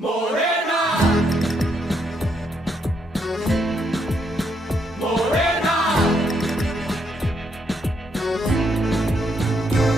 Morena. Morena.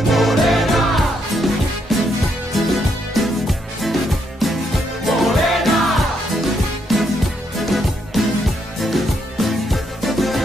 Morena. Morena.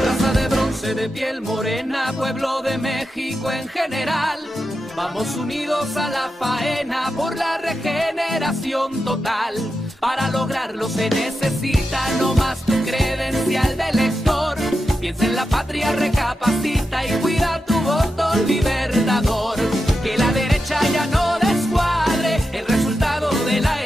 Raza de bronce de piel morena, pueblo de México en general. Vamos unidos a la faena por la regeneración total. Para lograrlo se necesita no más tu credencial de elector. Piensa en la patria, recapacita y cuida tu voto libertador. Que la derecha ya no descuadre el resultado de la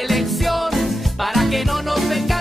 elección. Para que no nos vengan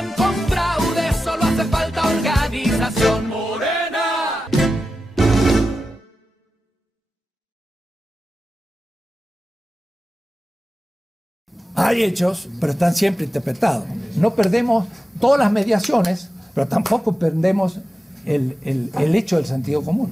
Hay hechos, pero están siempre interpretados. No perdemos todas las mediaciones, pero tampoco perdemos el, el- hecho del sentido común.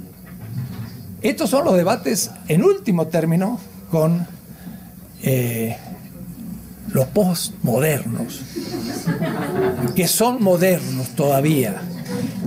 Estos son los debates, en último término, con eh, los postmodernos, que son modernos todavía.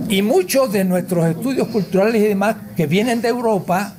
Y muchos de nuestros estudios culturales y demás que vienen de Europa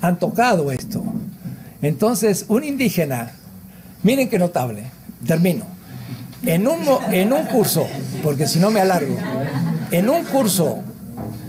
han tocado esto. Entonces, un indígena, miren qué notable, termino. En un, en un curso, porque si no me alargo, en un curso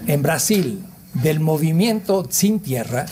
en Brasil del movimiento Sin Tierra,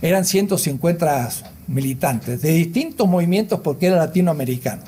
eran 150 militantes de distintos movimientos porque era latinoamericano.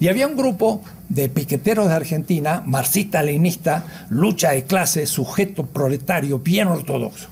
Y había un grupo de piqueteros de Argentina, marxista-leninista, lucha de clase, sujeto proletario, bien ortodoxo.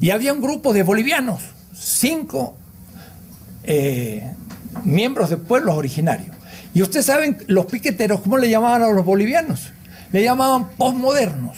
Y había un grupo de bolivianos, cinco eh, miembros de pueblos originarios. Y ustedes saben, los piqueteros, ¿cómo le llamaban a los bolivianos? Le llamaban posmodernos.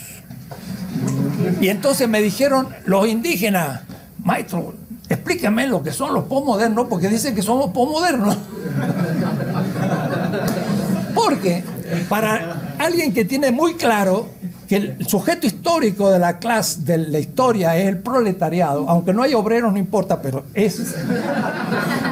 Y entonces me dijeron los indígenas, maestro, explíqueme lo que son los posmodernos, porque dicen que somos posmodernos. Porque para alguien que tiene muy claro que el sujeto histórico de la clase, de la historia es el proletariado, aunque no hay obreros, no importa, pero es.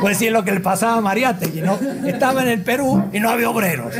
Pues decir lo que le pasaba a Mariátegui, ¿no? Estaba en el Perú y no había obreros.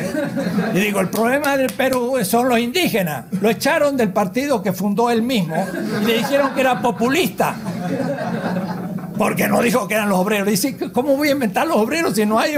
Y digo, el problema del Perú son los indígenas. Lo echaron del partido que fundó él mismo y le dijeron que era populista. Porque no dijo que eran los obreros. Dice, ¿cómo voy a inventar los obreros si no hay...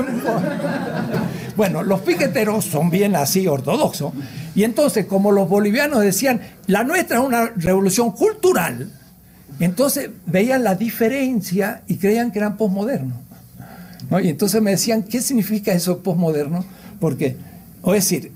Bueno, los piqueteros son bien así ortodoxos. Y entonces, como los bolivianos decían, la nuestra es una revolución cultural, entonces veían la diferencia y creían que eran posmodernos. ¿no? Y entonces me decían, ¿qué significa eso posmoderno? Porque, o es decir,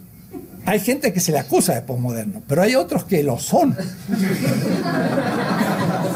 hay gente que se le acusa de posmoderno, pero hay otros que lo son.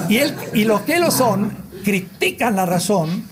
Y, él- y los que lo son critican la razón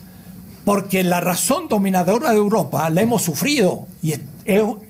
porque la razón dominadora de Europa la hemos sufrido y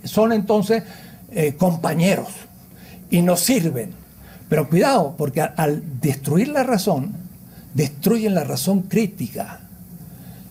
son entonces eh, compañeros y nos sirven. Pero cuidado, porque al destruir la razón, destruyen la razón crítica.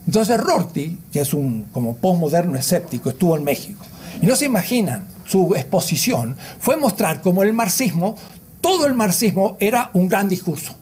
Entonces Rorty, que es un como postmoderno escéptico, estuvo en México. Y no se imaginan, su exposición fue mostrar cómo el marxismo, todo el marxismo era un gran discurso.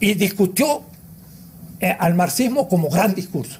Y discutió eh, al marxismo como gran discurso.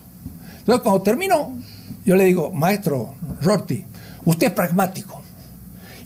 Entonces, cuando terminó, yo le digo, maestro Rorty, usted es pragmático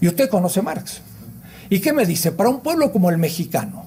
y usted conoce Marx. ¿Y qué me dice? Para un pueblo como el mexicano,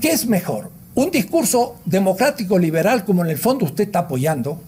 ¿qué es mejor? ¿Un discurso democrático liberal como en el fondo usted está apoyando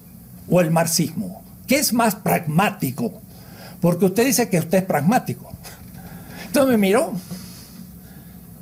o el marxismo? ¿Qué es más pragmático? Porque usted dice que usted es pragmático. Entonces me miró,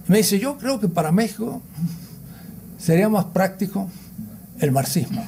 me dice, yo creo que para México sería más práctico el marxismo.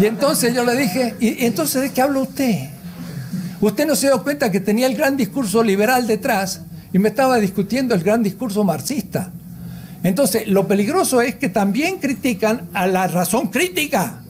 Y entonces yo le dije, ¿y entonces de qué habla usted? Usted no se dio cuenta que tenía el gran discurso liberal detrás y me estaba discutiendo el gran discurso marxista. Entonces, lo peligroso es que también critican a la razón crítica.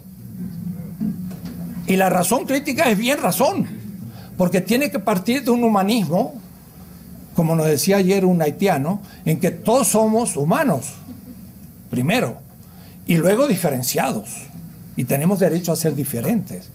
Y la razón crítica es bien razón, porque tiene que partir de un humanismo, como nos decía ayer un haitiano, en que todos somos humanos, primero, y luego diferenciados, y tenemos derecho a ser diferentes.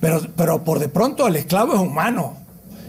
Pero, pero por de pronto el esclavo es humano,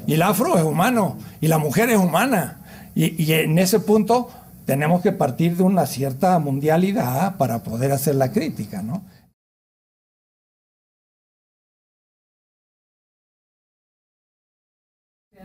y el afro es humano, y la mujer es humana. Y, y en ese punto tenemos que partir de una cierta mundialidad para poder hacer la crítica, ¿no?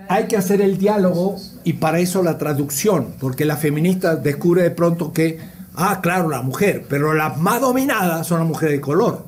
Hay que hacer el diálogo y para eso la traducción, porque la feminista descubre de pronto que, ah, claro, la mujer, pero las más dominadas son las mujeres de color.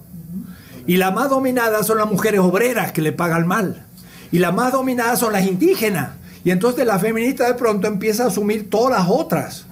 Y las más dominadas son las mujeres obreras que le pagan mal. Y las más dominadas son las indígenas. Y entonces la feminista de pronto empieza a asumir todas las otras.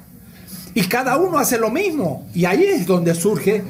Y cada uno hace lo mismo. Y ahí es donde surge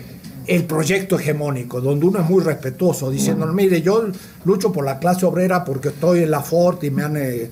el proyecto hegemónico, donde uno es muy respetuoso, diciendo, mire, yo lucho por la clase obrera porque estoy en la Ford y me han, eh,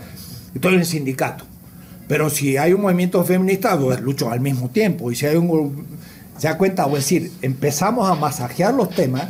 estoy en el sindicato. Pero si hay un movimiento feminista, pues lucho al mismo tiempo. Y si hay un... Se da cuenta, es decir, empezamos a masajear los temas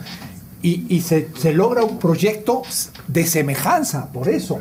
y, y se, se logra un proyecto de semejanza, por eso.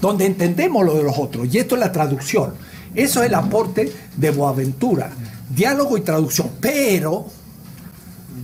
Donde entendemos lo de los otros. Y esto es la traducción. Eso es el aporte de Boaventura. Diálogo y traducción. Pero,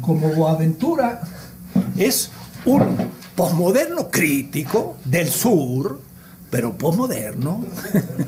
como Boaventura es un posmoderno crítico del sur, pero posmoderno.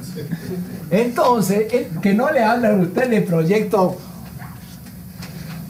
Entonces, eh, que no le hablan a usted del proyecto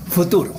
futuro.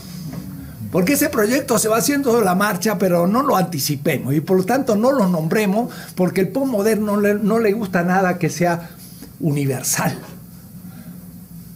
Porque ese proyecto se va haciendo de la marcha, pero no lo anticipemos y por lo tanto no lo nombremos, porque el postmoderno no le gusta nada que sea universal.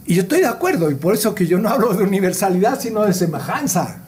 Y yo estoy de acuerdo, y por eso que yo no hablo de universalidad, sino de semejanza.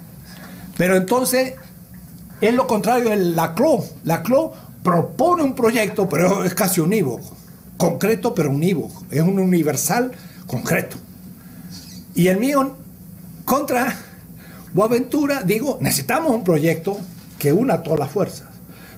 Pero entonces es lo contrario de Laclau. Laclau propone un proyecto, pero es casi unívoco. Concreto, pero unívoco. Es un universal concreto. Y el mío, contra Boaventura, digo, necesitamos un proyecto que una todas las fuerzas.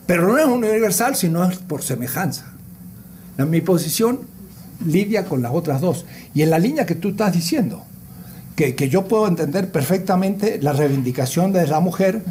Pero no es universal, sino es por semejanza. En mi posición lidia con las otras dos. Y en la línea que tú estás diciendo, que, que yo puedo entender perfectamente la reivindicación de la mujer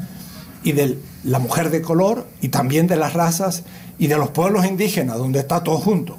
y de la mujer de color y también de las razas y de los pueblos indígenas, donde está todo junto.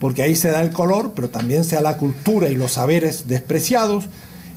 Porque ahí se da el color, pero también se da la cultura y los saberes despreciados.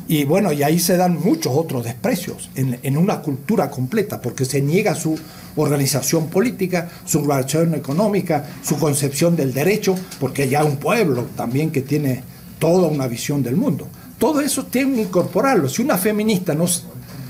Y bueno, y ahí se dan muchos otros desprecios en, en una cultura completa, porque se niega su organización política, su relación económica, su concepción del derecho, porque ya un pueblo también que tiene toda una visión del mundo. Todo eso tiene que incorporarlo. Si una feminista no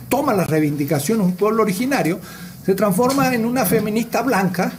toma la reivindicación de un pueblo originario, se transforma en una feminista blanca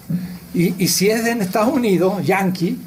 y, si es en Estados Unidos, yankee,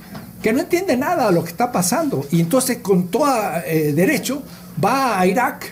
que no entiende nada de lo que está pasando y entonces con todo eh, derecho va a Irak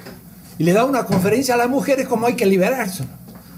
y le da una conferencia a las mujeres como hay que liberarse.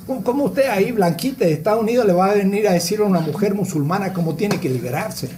¿Cómo usted ahí, blanquita de Estados Unidos, le va a venir a decir a una mujer musulmana cómo tiene que liberarse?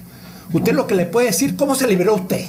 Usted lo que le puede decir, ¿cómo se liberó usted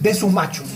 de sus machos?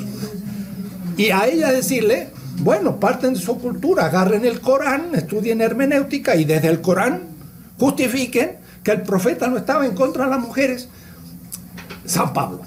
Y a ella decirle, bueno, parten de su cultura, agarren el Corán, estudien hermenéutica y desde el Corán justifiquen que el profeta no estaba en contra de las mujeres. San Pablo.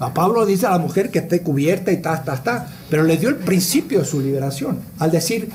A Pablo dice a la mujer que esté cubierta y ta, ta, ta, pero le dio el principio de su liberación, al decir,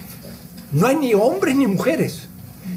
no hay ni hombres ni mujeres,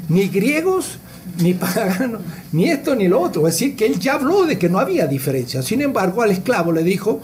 ni griegos ni paganos, ni esto ni lo otro. Es decir, que él ya habló de que no había diferencia. Sin embargo, al esclavo le dijo,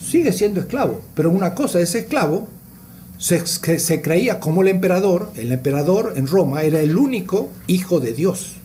sigue siendo esclavo, pero una cosa, ese esclavo se, creía como el emperador, el emperador en Roma era el único hijo de Dios.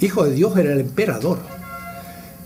Hijo de Dios era el emperador.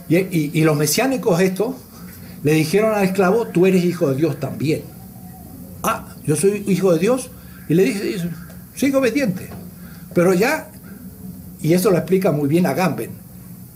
Y los mesiánicos estos le dijeron al esclavo, tú eres hijo de Dios también. Ah, yo soy hijo de Dios. Y le dice, sigue obediente. Pero ya, y eso lo explica muy bien Agamben,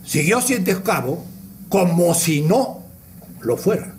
siguió siendo esclavo como si no lo fuera.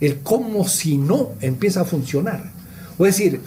El como si no empieza a funcionar. Es decir,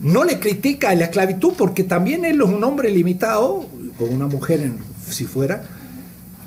no le critica la esclavitud porque también él es un hombre limitado, con una mujer si fuera,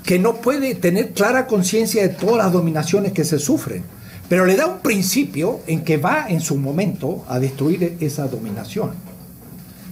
que no puede tener clara conciencia de todas las dominaciones que se sufren. Pero le da un principio en que va en su momento a destruir esa dominación.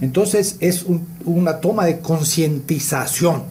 Entonces es un, una toma de concientización.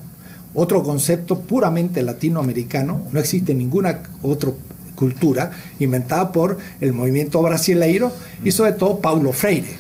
Otro concepto puramente latinoamericano, no existe ninguna otra cultura inventada por el movimiento brasileiro y sobre todo Paulo Freire.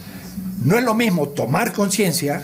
No es lo mismo tomar conciencia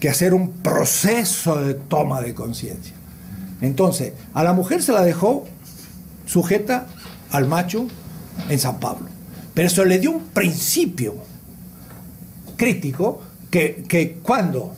que hacer un proceso de toma de conciencia. Entonces, a la mujer se la dejó sujeta al macho en San Pablo. Pero eso le dio un principio crítico que, que cuando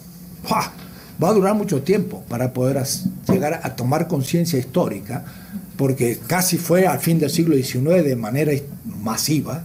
va a durar mucho tiempo para poder llegar a tomar conciencia histórica, porque casi fue al fin del siglo XIX de manera masiva,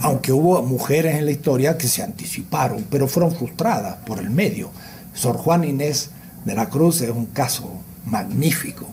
aunque hubo mujeres en la historia que se anticiparon, pero fueron frustradas por el medio. Sor Juan Inés de la Cruz es un caso magnífico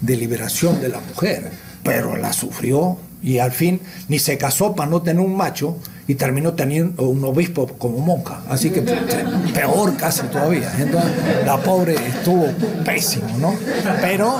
de liberación de la mujer, pero la sufrió y al fin ni se casó para no tener un macho y terminó teniendo un obispo como monja. Así que peor casi todavía. Entonces, la pobre estuvo pésimo, ¿no? Pero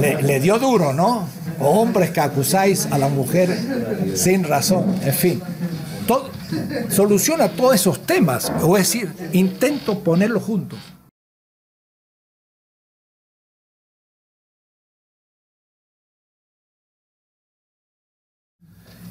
le, dio duro, ¿no? Hombres que acusáis a la mujer sin razón, en fin. Todo, soluciona todos esos temas, o es decir, intento ponerlos juntos.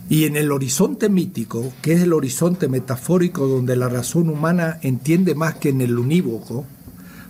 Y en el horizonte mítico, que es el horizonte metafórico donde la razón humana entiende más que en el unívoco,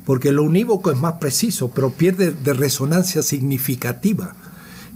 porque lo unívoco es más preciso, pero pierde de resonancia significativa.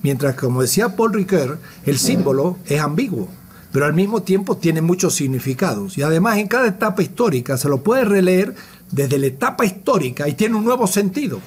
Mientras, como decía Paul Ricoeur, el símbolo es ambiguo, pero al mismo tiempo tiene muchos significados. Y además en cada etapa histórica se lo puede releer desde la etapa histórica y tiene un nuevo sentido.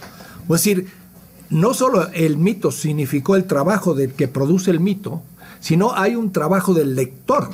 Es decir, no solo el mito significó el trabajo del que produce el mito, sino hay un trabajo del lector.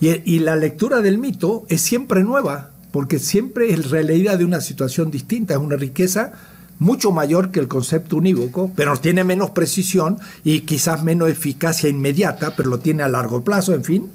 Y, la lectura del mito es siempre nueva, porque siempre es releída de una situación distinta, es una riqueza mucho mayor que el concepto unívoco, pero tiene menos precisión y quizás menos eficacia inmediata, pero lo tiene a largo plazo, en fin.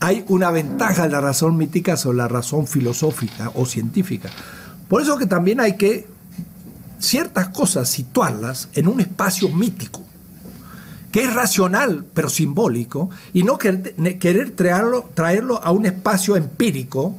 Hay una ventaja de la razón mítica sobre la razón filosófica o científica. Por eso que también hay que ciertas cosas situarlas en un espacio mítico que es racional pero simbólico, y no querer, traerlo, a un espacio empírico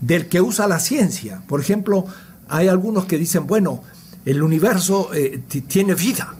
del que usa la ciencia. Por ejemplo, hay algunos que dicen, bueno, el universo eh, tiene vida.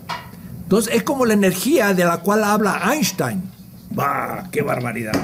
Entonces es como la energía de la cual habla Einstein. ¡Bah! ¡Qué barbaridad!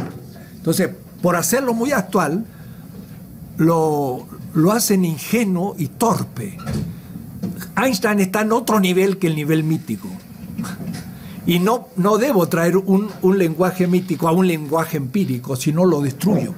Entonces, por hacerlo muy actual, lo, lo hacen ingenuo y torpe. Einstein está en otro nivel que el nivel mítico. Y no, no debo traer un, un, lenguaje mítico a un lenguaje empírico, sino lo destruyo.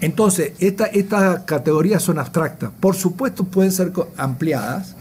Entonces, estas esta categorías son abstractas. Por supuesto, pueden ser ampliadas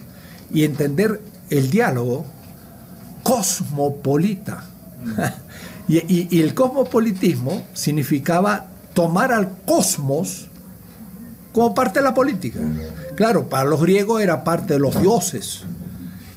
y entender el diálogo cosmopolita. y el cosmopolitismo significaba tomar al cosmos como parte de la política. Claro, para los griegos era parte de los dioses.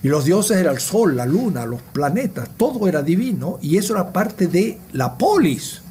Y los dioses eran el sol, la luna, los planetas, todo era divino y eso era parte de la polis.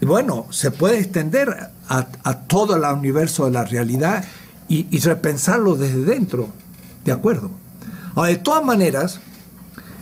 Y bueno, se puede extender a, a, todo el universo de la realidad y, y, repensarlo desde dentro, ¿de acuerdo? Ahora, de todas maneras,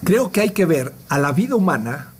creo que hay que ver a la vida humana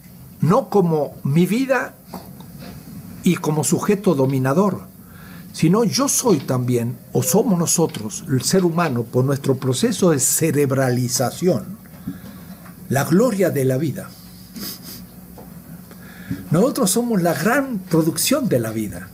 no como mi vida y como sujeto dominador, sino yo soy también, o somos nosotros, el ser humano, por nuestro proceso de cerebralización, la gloria de la vida. Nosotros somos la gran producción de la vida.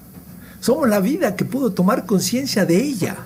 Somos la vida que pudo tomar conciencia de ella.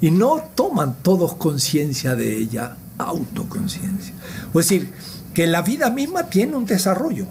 Y no toman todos conciencia de ella, autoconciencia. Es decir, que la vida misma tiene un desarrollo.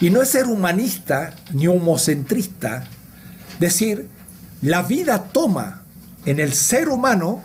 Y no es ser humanista ni homocentrista, decir, la vida toma en el ser humano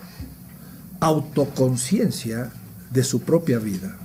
autoconciencia de su propia vida.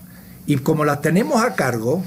Y como la tenemos a cargo,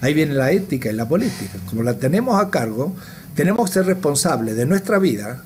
ahí viene la ética y la política, como la tenemos a cargo, tenemos que ser responsables de nuestra vida,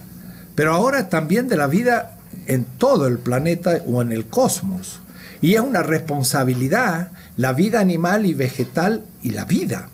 pero ahora también de la vida en todo el planeta o en el cosmos. Y es una responsabilidad la vida animal y vegetal y la vida.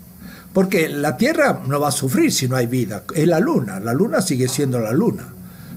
Porque la Tierra no va a sufrir si no hay vida. Es la Luna. La Luna sigue siendo la Luna.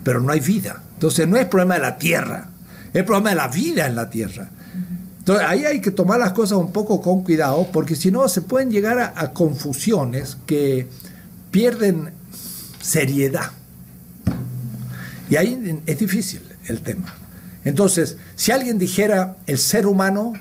Pero no hay vida. Entonces no es problema de la Tierra. Es problema de la vida en la Tierra. Entonces ahí hay que tomar las cosas un poco con cuidado porque si no se pueden llegar a, a confusiones que pierden seriedad. Y ahí es difícil el tema. Entonces, si alguien dijera el ser humano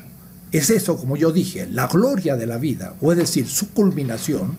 es eso, como yo dije, la gloria de la vida, o es decir, su culminación,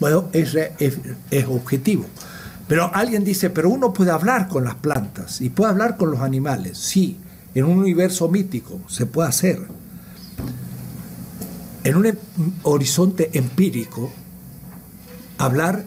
bueno, es, es, es, objetivo. Pero alguien dice, pero uno puede hablar con las plantas y puede hablar con los animales. Sí, en un universo mítico se puede hacer. En un horizonte empírico, hablar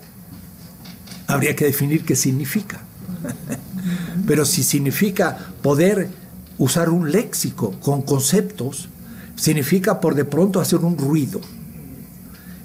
habría que definir qué significa. pero si significa poder usar un léxico con conceptos, significa por de pronto hacer un ruido.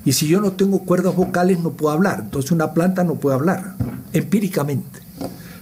Y si yo no tengo cuerdas vocales no puedo hablar. Entonces una planta no puede hablar, empíricamente.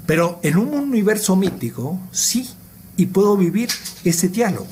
Pero en un universo mítico, sí, y puedo vivir ese diálogo.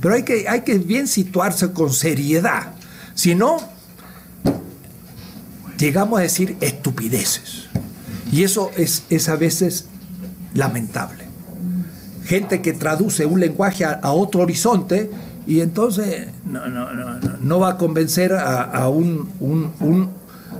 Pero hay que, hay que bien situarse con seriedad. Si no, llegamos a decir estupideces. Y eso es, es a veces lamentable. Gente que traduce un lenguaje a, a otro horizonte y entonces no, no, no, no, va a convencer a, a un, un- un-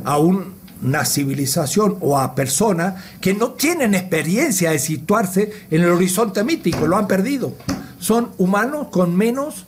a una civilización o a personas que no tienen experiencia de situarse en el horizonte mítico, lo han perdido. Son humanos con menos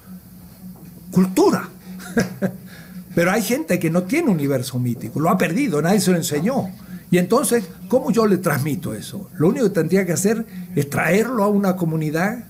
cultura. Pero hay gente que no tiene universo mítico, lo ha perdido, nadie se lo enseñó. Y entonces, ¿cómo yo le transmito eso? Lo único que tendría que hacer es traerlo a una comunidad,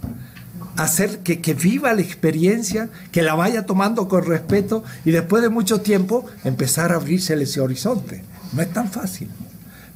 hacer que, que viva la experiencia, que la vaya tomando con respeto y después de mucho tiempo empezar a abrirse ese horizonte. No es tan fácil,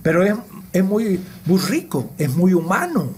pero es, es muy, muy rico, es muy humano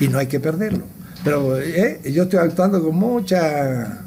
y no hay que perderlo. Pero eh, yo estoy actuando con mucha...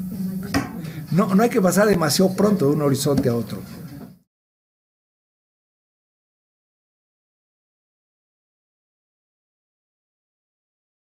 No, no hay que pasar demasiado pronto de un horizonte a otro.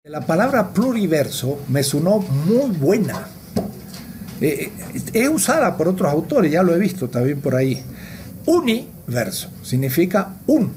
La palabra pluriverso me sonó muy buena. Eh, eh, es usada por otros autores, ya lo he visto también por ahí. Universo significa un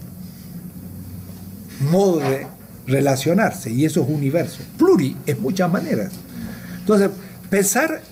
modo de relacionarse y eso es universo. Pluri es muchas maneras. Entonces, pensar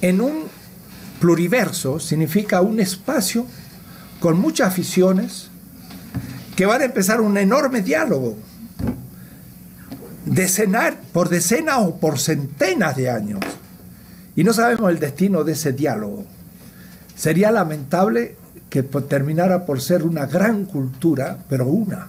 en un pluriverso significa un espacio con muchas aficiones que van a empezar un enorme diálogo decenar, por decenas o por centenas de años. Y no sabemos el destino de ese diálogo. Sería lamentable que terminara por ser una gran cultura, pero una.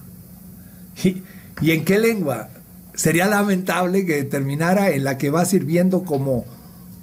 ¿Y, y en qué lengua? Sería lamentable que terminara en la que va sirviendo como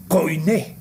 koiné.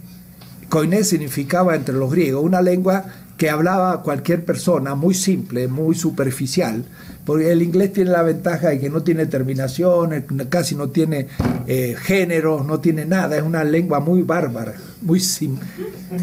Koiné significaba entre los griegos una lengua que hablaba cualquier persona, muy simple, muy superficial, porque el inglés tiene la ventaja de que no tiene terminaciones, casi no tiene eh, géneros, no tiene nada, es una lengua muy bárbara, muy,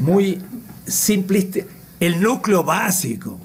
muy simplista. El núcleo básico,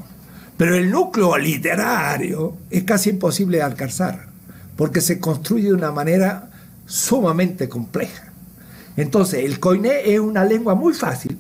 pero el núcleo literario es casi imposible de alcanzar, porque se construye de una manera sumamente compleja. Entonces, el koiné es una lengua muy fácil,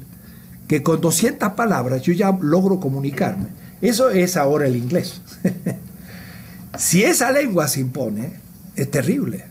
que con 200 palabras yo ya logro comunicarme. Eso es ahora el inglés. si esa lengua se impone, es terrible.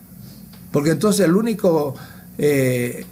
Porque entonces el único eh,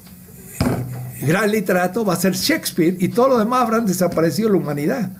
gran literato va a ser Shakespeare y todos los demás habrán desaparecido de la humanidad.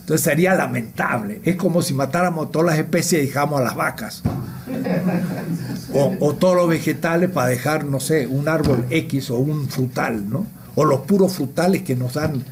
Entonces sería lamentable. Es como si matáramos todas las especies y dejamos a las vacas. O, o todos los vegetales para dejar, no sé, un árbol X o un frutal, ¿no? O los puros frutales que nos dan.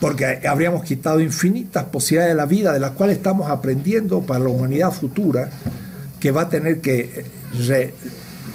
Porque habríamos quitado infinitas posibilidades de la vida de las cuales estamos aprendiendo para la humanidad futura, que va a tener que,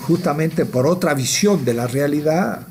justamente por otra visión de la realidad,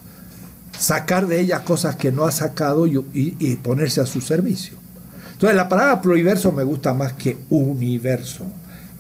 sacar de ella cosas que no ha sacado y ponerse a su servicio. Entonces la palabra pluriverso me gusta más que universo,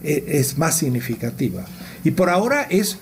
e- es más significativa. Y por ahora es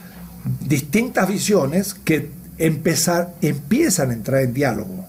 distintas visiones que empezar, empiezan a entrar en diálogo,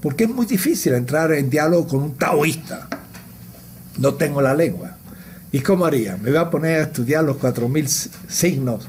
porque es muy difícil entrar en diálogo con un taoísta. No tengo la lengua. ¿Y cómo haría? Me voy a poner a estudiar los 4.000 signos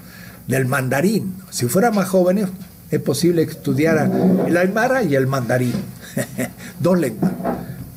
del mandarín. Si fuera más jóvenes, es posible que estudiara el aymara y el mandarín. Dos lenguas.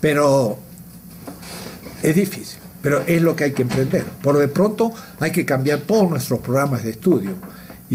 Pero es difícil, pero es lo que hay que emprender. Por de pronto hay que cambiar todos nuestros programas de estudio.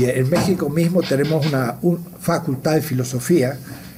En México mismo tenemos una un- facultad de filosofía,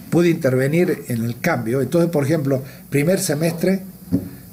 puede intervenir en el cambio. Entonces, por ejemplo, primer semestre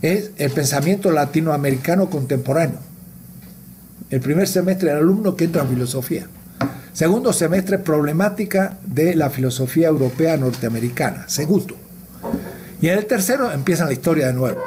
es el pensamiento latinoamericano contemporáneo. El primer semestre el alumno que entra en filosofía. Segundo semestre, problemática de la filosofía europea norteamericana. Segundo. Y en el tercero empieza la historia de nuevo.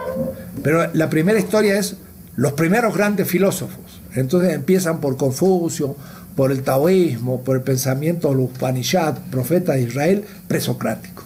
Pero la primera historia es los primeros grandes filósofos. Entonces empiezan por Confucio, por el taoísmo, por el pensamiento de los Upanishad, profetas de Israel, presocráticos.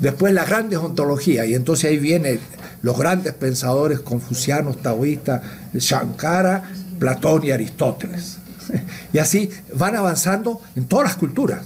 Después las grandes ontologías, y entonces ahí vienen los grandes pensadores confucianos, taoístas, Shankara, Platón y Aristóteles. Y así van avanzando en todas las culturas.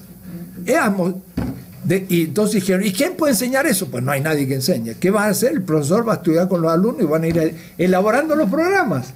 Y entonces dijeron, ¿y quién puede enseñar eso? Pues no hay nadie que enseñe. ¿Qué va a hacer? El profesor va a estudiar con los alumnos y van a ir elaborando los programas.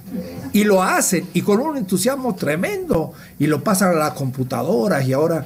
Y lo hacen, y con un entusiasmo tremendo, y lo pasan a las computadoras, y ahora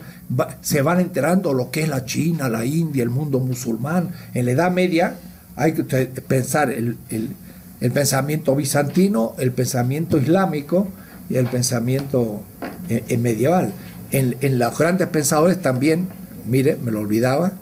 se van enterando lo que es la China, la India, el mundo musulmán. En la Edad Media hay que pensar el, el- el pensamiento bizantino, el pensamiento islámico y el pensamiento eh, eh, medieval. En, en los grandes pensadores también, mire, me lo olvidaba,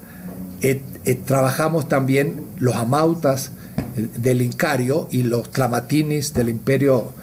eh, eh, trabajamos también los amautas eh, del Incario y los tlamatines del imperio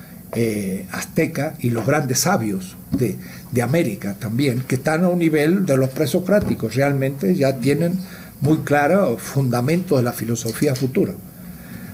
azteca y los grandes sabios de, de América también, que están a un nivel de los presocráticos, realmente ya tienen muy claro fundamentos de la filosofía futura.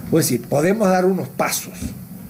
Es decir, podemos dar unos pasos,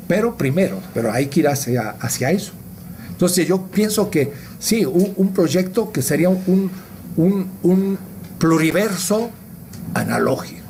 pero primero, pero hay que ir hacia, hacia eso. Entonces yo pienso que sí, un, proyecto que sería un, un pluriverso analógico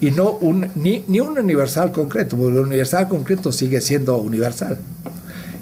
y no un, ni, ni un universal concreto, porque el universal concreto sigue siendo universal.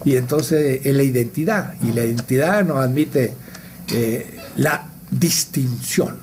Y entonces es la identidad, y la identidad nos admite eh, la distinción.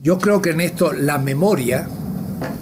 Yo creo que en esto la memoria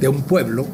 de un pueblo,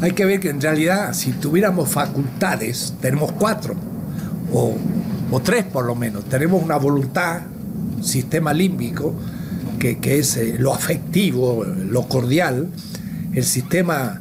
hay que ver que en realidad si tuviéramos facultades, tenemos cuatro, o, o tres por lo menos, tenemos una voluntad, sistema límbico, que, que es eh, lo afectivo, lo cordial, el sistema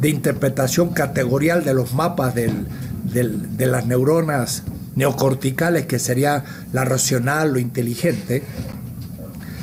de interpretación categorial de los mapas del- del- de las neuronas neocorticales, que sería la racional, lo inteligente,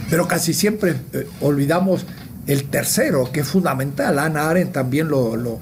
pero casi siempre eh, olvidamos el tercero, que es fundamental. Ana Arendt también lo,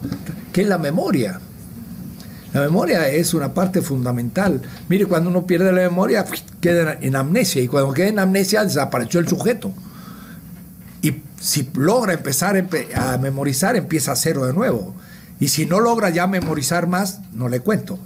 que es la memoria. La memoria es una parte fundamental. Mire, cuando uno pierde la memoria, queda en amnesia, y cuando queda en amnesia desapareció el sujeto. Y si logra empezar empe- a memorizar, empieza a cero de nuevo. Y si no logra ya memorizar más, no le cuento.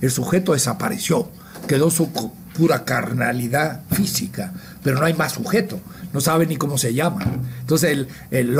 El sujeto desapareció, quedó su pura carnalidad física, pero no hay más sujeto, no sabe ni cómo se llama. Entonces el, el,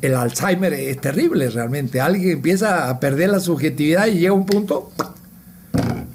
el Alzheimer es terrible realmente. Alguien empieza a perder la subjetividad y llega un punto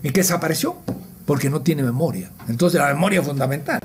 en que desapareció, porque no tiene memoria. Entonces la memoria es fundamental,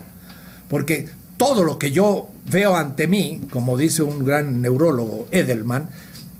porque todo lo que yo veo ante mí, como dice un gran neurólogo, Edelman,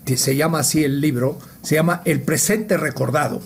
que se llama así el libro, se llama El presente recordado.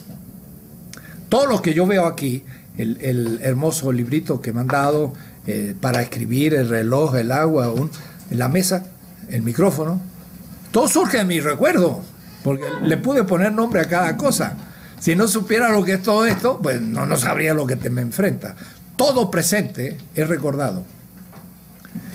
Todo lo que yo veo aquí, el, el hermoso librito que me han dado eh, para escribir, el reloj, el agua, la mesa, el micrófono, todo surge de mi recuerdo, porque le pude poner nombre a cada cosa. Si no supiera lo que es todo esto, pues no, no sabría lo que te me enfrenta. Todo presente es recordado.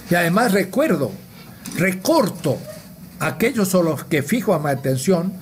Y además recuerdo, recorto aquellos son los que fijo a mi atención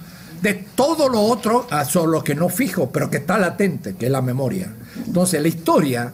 de todo lo otro a los que no fijo, pero que está latente, que es la memoria. Entonces la historia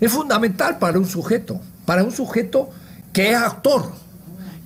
es fundamental para un sujeto, para un sujeto que es actor.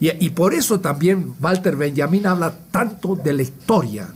Y, por eso también Walter Benjamin habla tanto de la historia,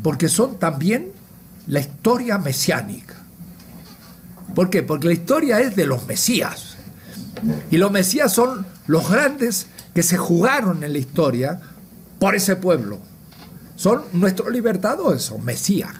porque son también la historia mesiánica. ¿Por qué? Porque la historia es de los mesías. Y los mesías son los grandes que se jugaron en la historia por ese pueblo. Son nuestros libertadores, son mesías.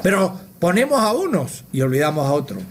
Pero ponemos a unos y olvidamos a otros.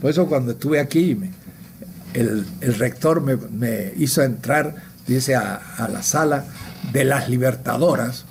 Por eso cuando estuve aquí, el, rector me, hizo entrar, dice, a, la sala de las libertadoras.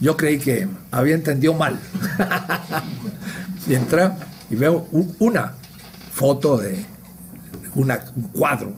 Yo creí que había entendido mal. y entré y veo un- una foto de un cuadro,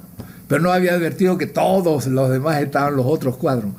pero no había advertido que todos los demás estaban los otros cuadros.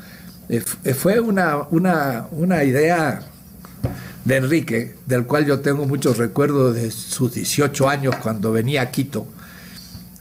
Eh, eh, fue una, una, una idea de Enrique, del cual yo tengo muchos recuerdos de sus 18 años cuando venía a Quito.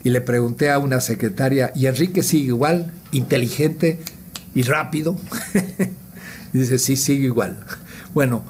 Y le pregunté a una secretaria, ¿y Enrique sigue igual, inteligente y rápido? dice, sí, sigue igual. Bueno,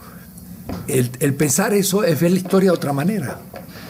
el, pensar eso es ver la historia de otra manera.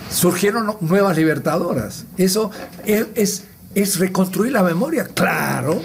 Surgieron nu- nuevas libertadoras. Eso es, es, es reconstruir la memoria. Claro,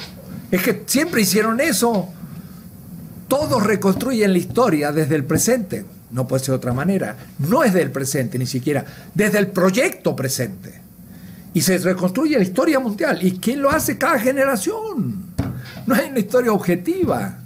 es que siempre hicieron eso. Todos reconstruyen la historia desde el presente. No puede ser de otra manera. No es del presente ni siquiera, desde el proyecto presente. Y se reconstruye la historia mundial. ¿Y quién lo hace? Cada generación. No hay una historia objetiva.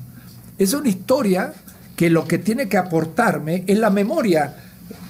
Es una historia que lo que tiene que aportarme es la memoria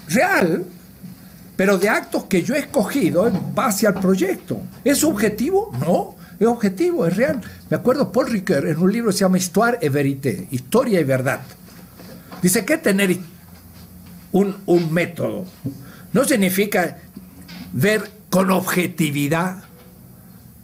real, pero de actos que yo he escogido en base al proyecto. ¿Es subjetivo? No, es objetivo, es real. Me acuerdo Paul Ricoeur en un libro que se llama Histoire et Vérité, Historia y Verdad. Dice que tener un, un método no significa ver con objetividad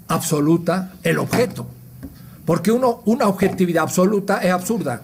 absoluta el objeto. Porque uno, una objetividad absoluta es absurda.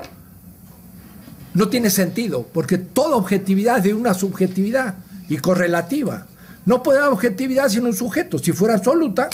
No tiene sentido, porque toda objetividad es de una subjetividad y correlativa. No puede haber objetividad sin un sujeto. Si fuera absoluta,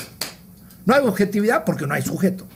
no hay objetividad porque no hay sujeto.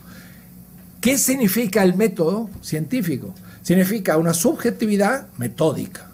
¿Qué significa el método científico? Significa una subjetividad metódica,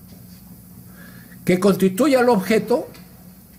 que constituye al objeto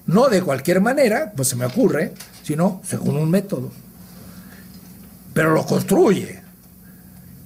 no de cualquier manera, pues se me ocurre, sino según un método. Pero lo construye.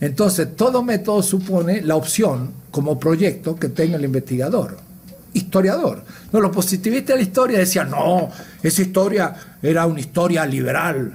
Entonces, todo método supone la opción como proyecto que tenga el investigador, historiador. No, los positivistas de la historia decían, no, esa historia era una historia liberal.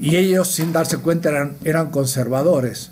Y ellos, sin darse cuenta, eran, eran conservadores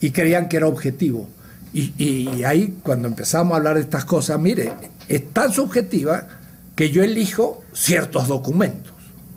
y creían que era objetivo. Y, y ahí, cuando empezamos a hablar de estas cosas, mire, es tan subjetiva que yo elijo ciertos documentos,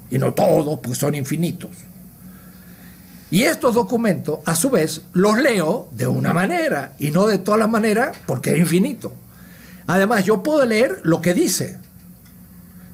y no todos, porque son infinitos. Y estos documentos, a su vez, los leo de una manera y no de todas las maneras porque es infinito. Además, yo puedo leer lo que dice,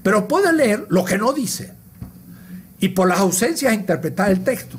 pero puedo leer lo que no dice. Y por las ausencias interpretar el texto.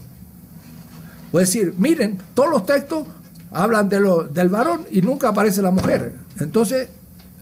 Puedo decir, miren, todos los textos hablan de lo, del varón y nunca aparece la mujer. Entonces,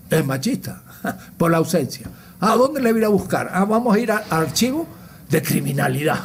es machista, por la ausencia. ¿A dónde le voy a buscar? Ah, vamos a ir al archivo de criminalidad.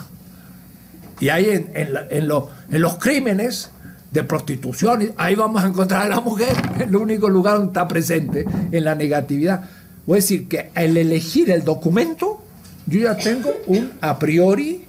Y ahí en, en, en, lo, en, los crímenes de prostitución, ahí vamos a encontrar a la mujer, el único lugar donde está presente en la negatividad. A decir que al elegir el documento, yo ya tengo un a priori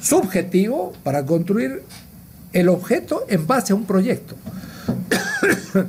subjetivo para construir el objeto en base a un proyecto.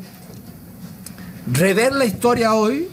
Rever la historia hoy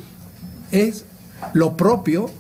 es lo propio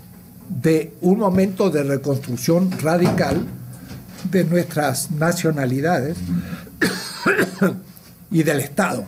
de un momento de reconstrucción radical de nuestras nacionalidades y del Estado.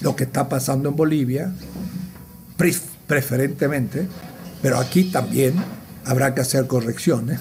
Lo que está pasando en Bolivia, preferentemente, pero aquí también habrá que hacer correcciones,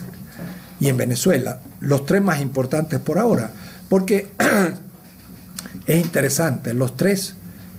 y en Venezuela, los tres más importantes por ahora, porque es interesante, los tres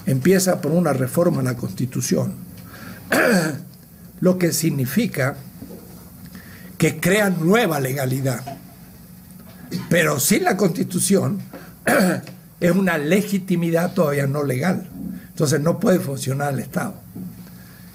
empieza por una reforma en la Constitución, lo que significa que crea nueva legalidad. Pero sin la Constitución es una legitimidad todavía no legal. Entonces no puede funcionar el Estado.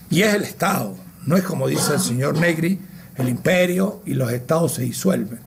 Y es el Estado, no es como dice el señor Negri, el imperio y los estados se disuelven.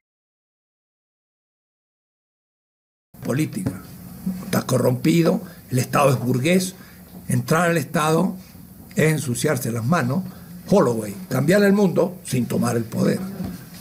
Política. Está corrompido, el Estado es burgués, entrar al Estado es ensuciarse las manos. Holloway, cambiar el mundo sin tomar el poder.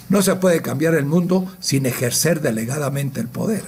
No se puede cambiar el mundo sin ejercer delegadamente el poder.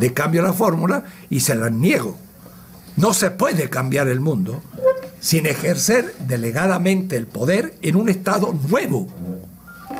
Le cambio la fórmula y se la niego. No se puede cambiar el mundo sin ejercer delegadamente el poder en un Estado nuevo.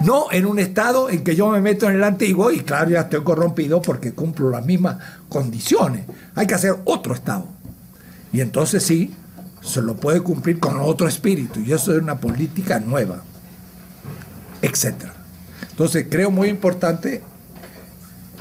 No en un Estado en que yo me meto en el antiguo y claro, ya estoy corrompido porque cumplo las mismas condiciones. Hay que hacer otro Estado. Y entonces sí, se lo puede cumplir con otro espíritu. Y eso es una política nueva, etcétera. Entonces creo muy importante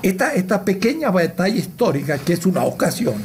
esta, esta pequeña batalla histórica que es una ocasión.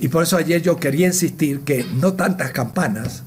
Y por eso ayer yo quería insistir que no tantas campanas,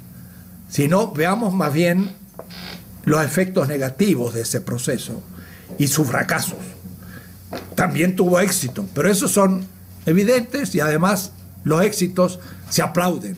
sino veamos más bien los efectos negativos de ese proceso y sus fracasos. También tuvo éxito, pero esos son evidentes y además los éxitos se aplauden,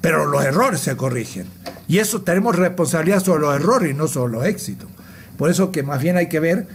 pero los errores se corrigen. Y eso tenemos responsabilidad sobre los errores y no sobre los éxitos. Por eso que más bien hay que ver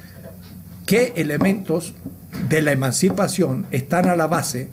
qué elementos de la emancipación están a la base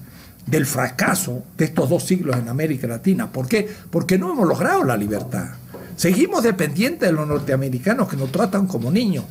del fracaso de estos dos siglos en América Latina. ¿Por qué? Porque no hemos logrado la libertad. Seguimos dependientes de los norteamericanos que nos tratan como niños.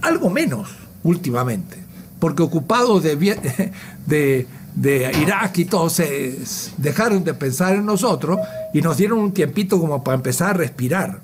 Algo menos últimamente. Porque ocupados de, de, Irak y todo, se dejaron de pensar en nosotros y nos dieron un tiempito como para empezar a respirar.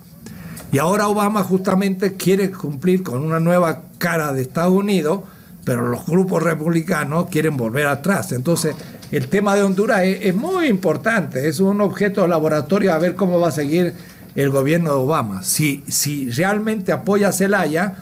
Y ahora Obama justamente quiere cumplir con una nueva cara de Estados Unidos pero los grupos republicanos quieren volver atrás. Entonces, el tema de Honduras es, muy importante, es un objeto de laboratorio a ver cómo va a seguir el gobierno de Obama. Si, si realmente apoya a Zelaya,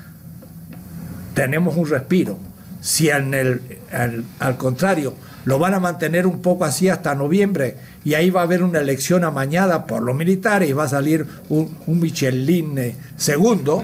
tenemos un respiro. Si en el, al, al contrario lo van a mantener un poco así hasta noviembre y ahí va a haber una elección amañada por los militares y va a salir un, un Michelin eh, segundo,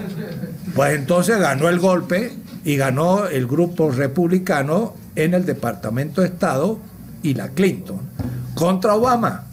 pues entonces ganó el golpe y ganó el grupo republicano en el Departamento de Estado y la Clinton contra Obama.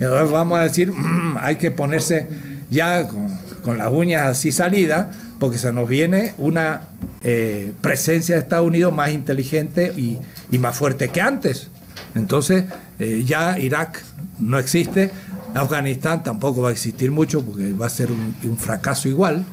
Entonces vamos a decir, "Mm, hay que ponerse ya con, con las uñas así salidas, porque se nos viene una eh, presencia de Estados Unidos más inteligente y, y más fuerte que antes. Entonces eh, ya Irak no existe, Afganistán tampoco va a existir mucho porque va a ser un, fracaso igual.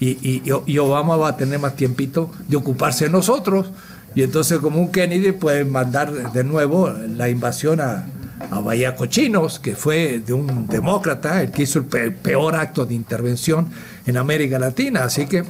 Y- y Obama va a tener más tiempito de ocuparse de nosotros. Y entonces como un Kennedy puede mandar de nuevo la invasión a, a Bahía Cochinos, que fue de un demócrata, el que hizo el pe- peor acto de intervención en América Latina. Así que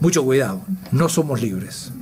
mucho cuidado, no somos libres.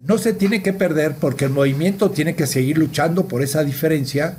No se tiene que perder porque el movimiento tiene que seguir luchando por esa diferencia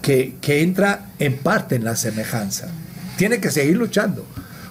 que entra en parte en la semejanza. Tiene que seguir luchando.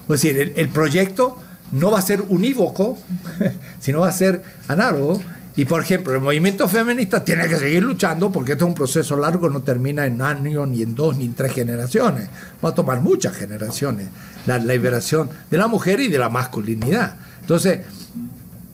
Es decir, el, proyecto no va a ser unívoco, sino va a ser análogo. Y por ejemplo, el movimiento feminista tiene que seguir luchando porque esto es un proceso largo, no termina en año, ni en dos, ni en tres generaciones. Va a tomar muchas generaciones la liberación de la mujer y de la masculinidad. Entonces,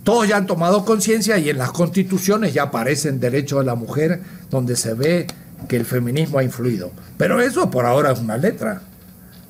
todos ya han tomado conciencia y en las constituciones ya aparecen derechos de la mujer donde se ve que el feminismo ha influido. Pero eso por ahora es una letra.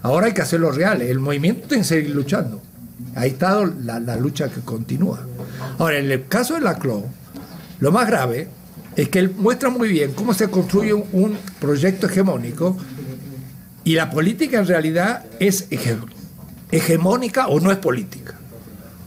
Ahora hay que hacerlo real. El movimiento tiene que seguir luchando. Ahí está la, lucha que continúa. Ahora, en el caso de la CLO, lo más grave es que él muestra muy bien cómo se construye un, proyecto hegemónico y la política en realidad es hege- hegemónica o no es política.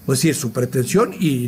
Es decir, su pretensión y,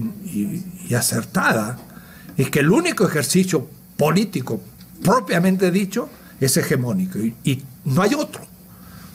y- acertada es que el único ejercicio político propiamente dicho es hegemónico y no hay otro.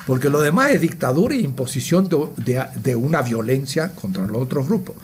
Porque lo demás es dictadura e imposición de, una violencia contra los otros grupos.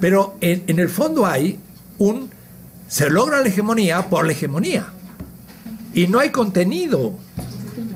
Pero en, el fondo hay un... Se logra la hegemonía por la hegemonía. Y no hay contenido.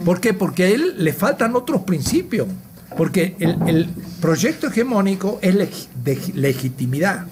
¿Por qué? Porque a él le faltan otros principios. Porque el, el proyecto hegemónico es leg- de legitimidad.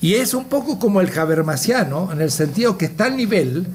Y es un poco como el habermasiano, en el sentido que está al nivel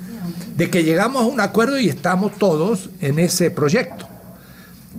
de que llegamos a un acuerdo y estamos todos en ese proyecto.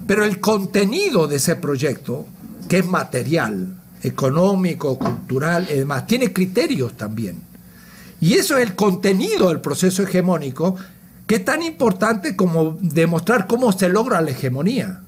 Pero el contenido de ese proyecto, que es material, económico, cultural y tiene criterios también. Y eso es el contenido del proceso hegemónico, que es tan importante como demostrar cómo se logra la hegemonía.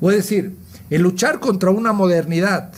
O es decir, el luchar contra una modernidad,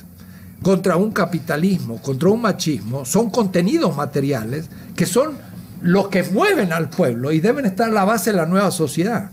contra un capitalismo, contra un machismo, son contenidos materiales que son los que mueven al pueblo y deben estar a la base de la nueva sociedad.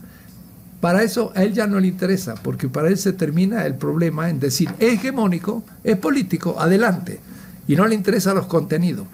Para eso a él ya no le interesa, porque para él se termina el problema en decir, es hegemónico, es político, adelante. Y no le interesan los contenidos.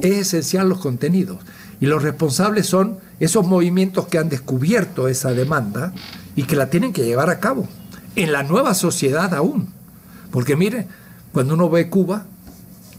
Es esencial los contenidos. Y los responsables son esos movimientos que han descubierto esa demanda y que la tienen que llevar a cabo. En la nueva sociedad aún. Porque mire, cuando uno ve Cuba,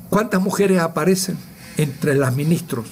¿cuántas mujeres aparecen entre las ministros?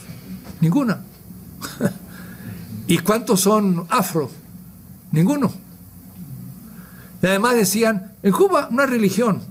Ninguna. ¿Y cuántos son afro? Ninguno. Y además decían, en Cuba no hay religión.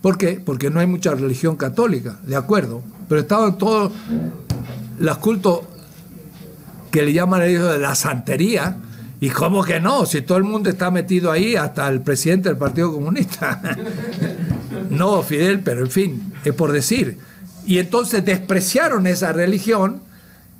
¿Por qué? Porque no hay mucha religión católica, de acuerdo. Pero estaban todos los cultos que le llaman ellos de la santería. ¿Y cómo que no? Si todo el mundo está metido ahí, hasta el presidente del Partido Comunista. no, Fidel, pero en fin, es por decir. Y entonces despreciaron esa religión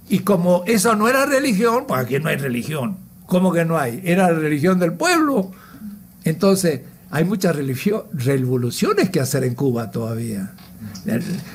y como eso no era religión, pues aquí no hay religión. ¿Cómo que no hay? Era la religión del pueblo. Entonces, hay muchas revoluciones que hacer en Cuba todavía.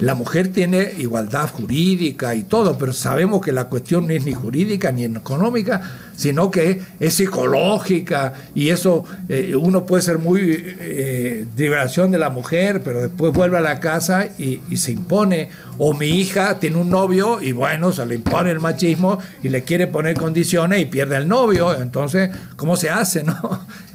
La- mujer tiene igualdad jurídica y todo, pero sabemos que la cuestión no es ni jurídica ni económica, sino que es psicológica y eso eh, uno puede ser muy eh, liberación de la mujer, pero después vuelve a la casa y, y se impone. O mi hija tiene un novio y bueno, se le impone el machismo y le quiere poner condiciones y pierde el novio. Entonces, ¿cómo se hace? No?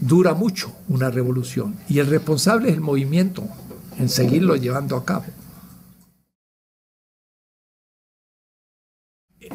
dura mucho una revolución y el responsable es el movimiento en seguirlo llevando a cabo.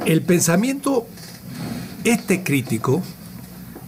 El pensamiento este crítico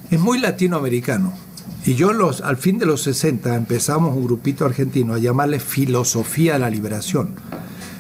es muy latinoamericano. Y yo los, al fin de los 60 empezamos un grupito argentino a llamarle filosofía de la liberación.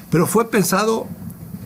Pero fue pensado,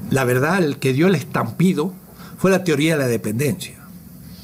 la verdad, el que dio el estampido fue la teoría de la dependencia.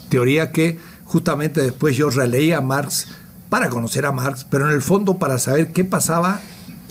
Teoría que justamente después yo releí a Marx para conocer a Marx, pero en el fondo para saber qué pasaba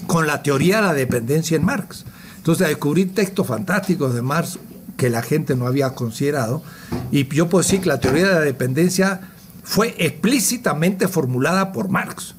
con la teoría de la dependencia en Marx. Entonces descubrí textos fantásticos de Marx que la gente no había considerado, y yo puedo decir que la teoría de la dependencia fue explícitamente formulada por Marx,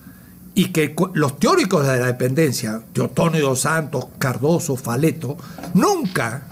y que los teóricos de la dependencia, Teotonio dos Santos, Cardoso, Faleto, nunca,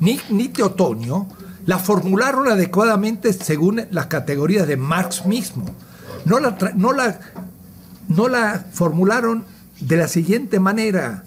ni, ni Teotonio, la formularon adecuadamente según las categorías de Marx mismo. No la, no la, no la formularon de la siguiente manera.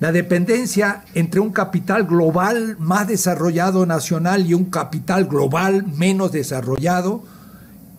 La dependencia entre un capital global más desarrollado nacional y un capital global menos desarrollado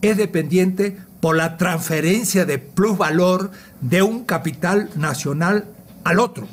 es dependiente por la transferencia de plusvalor de un capital nacional al otro.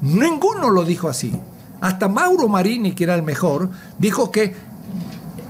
Ninguno lo dijo así. Hasta Mauro Marini, que era el mejor, dijo que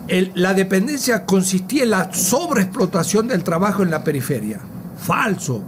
la dependencia consistía en la sobreexplotación del trabajo en la periferia. Falso.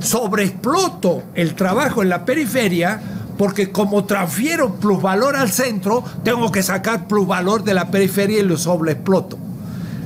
Sobreexploto el trabajo en la periferia porque como transfiero plusvalor al centro, tengo que sacar plusvalor de la periferia y lo sobreexploto.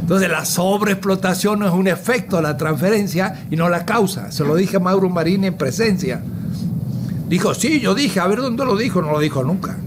Entonces la sobreexplotación no es un efecto de la transferencia y no la causa. Se lo dije a Mauro Marini en presencia. Dijo, sí, yo dije, a ver dónde lo dijo, no lo dijo nunca.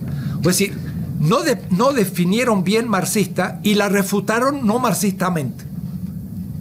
Pues sí, no, no definieron bien marxista y la refutaron no marxistamente.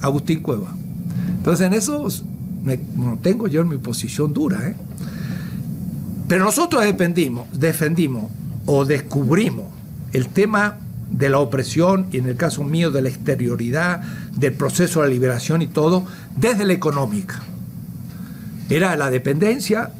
Agustín Cueva. Entonces en eso me tengo yo en mi posición dura. ¿eh? Pero nosotros defendimos, defendimos o descubrimos el tema de la opresión y en el caso mío de la exterioridad, del proceso de la liberación y todo, desde la económica. Era la dependencia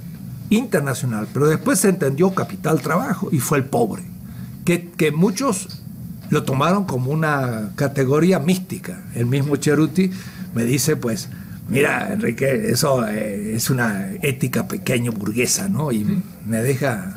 internacional, pero después se entendió capital trabajo y fue el pobre, que, que muchos lo tomaron como una categoría mística. El mismo Cheruti me dice, pues, mira, Enrique, eso eh, es una ética pequeño burguesa, ¿no? Y me deja...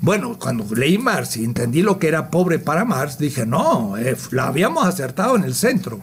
Bueno, cuando leí Marx y entendí lo que era pobre para Marx, dije, no, eh, la habíamos acertado en el centro.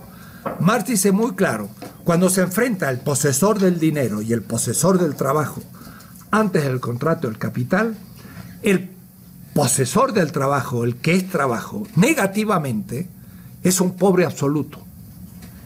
Marx dice muy claro, cuando se enfrenta el posesor del dinero y el posesor del trabajo, antes del contrato del capital, el posesor del trabajo, el que es trabajo, negativamente, es un pobre absoluto.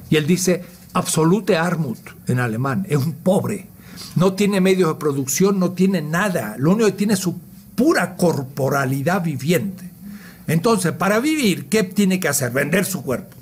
Y él dice, absolute Armut en alemán, es un pobre. No tiene medios de producción, no tiene nada. Lo único que tiene es su pura corporalidad viviente. Entonces, para vivir, ¿qué tiene que hacer? Vender su cuerpo.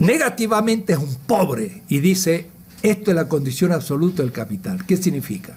Negativamente es un pobre y dice, esto es la condición absoluta del capital. ¿Qué significa?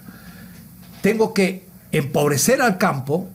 Tengo que empobrecer al campo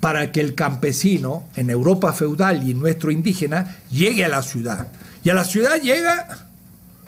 para que el campesino en Europa feudal y nuestro indígena llegue a la ciudad. Y a la ciudad llega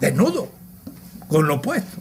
desnudo, con lo opuesto.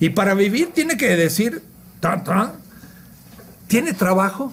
Y para vivir tiene que decir, tan, tan, ¿tiene trabajo?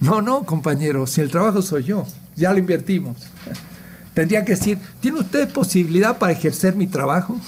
No, no, compañero, si el trabajo soy yo, ya lo invertimos. Tendría que decir, ¿tiene usted posibilidad para ejercer mi trabajo?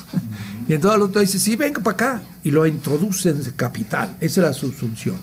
Y entonces el otro dice, sí, venga para acá. Y lo introduce en capital. Esa es la subsunción.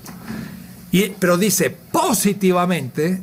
Y, pero dice, positivamente,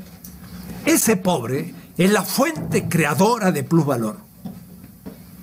ese pobre es la fuente creadora de plusvalor.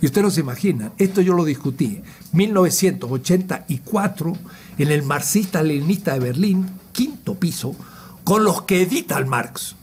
Y usted no se imagina, esto yo lo discutí 1984 en el marxista-leninista de Berlín, quinto piso, con los que editan Marx.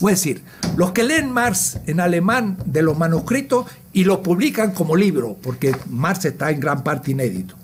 Es decir, los que leen Marx en alemán de los manuscritos y lo publican como libro, porque Marx está en gran parte inédito.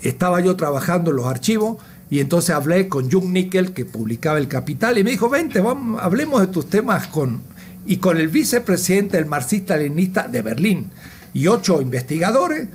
Estaba yo trabajando en los archivos y entonces hablé con Jung Nickel, que publicaba El Capital, y me dijo, vente, vamos, hablemos de tus temas con... Y con el vicepresidente del marxista-leninista de Berlín y ocho investigadores,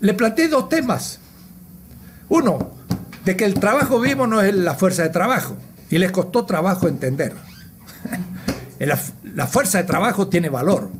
le planteé dos temas. Uno, de que el trabajo vivo no es la fuerza de trabajo, y les costó trabajo entender. La, la, fuerza de trabajo tiene valor.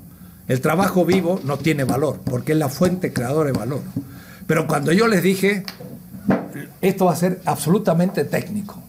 El trabajo vivo no tiene valor, porque es la fuente creadora de valor. Pero cuando yo les dije, esto va a ser absolutamente técnico,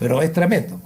pero es tremendo.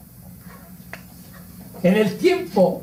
En el tiempo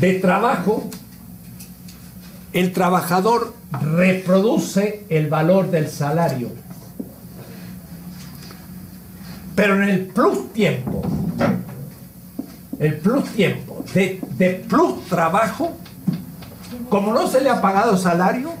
de trabajo, el trabajador reproduce el valor del salario. Pero en el plus tiempo, el plus tiempo de, plus trabajo, como no se le ha pagado salario,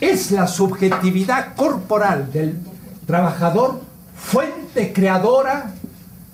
es la subjetividad corporal del trabajador fuente creadora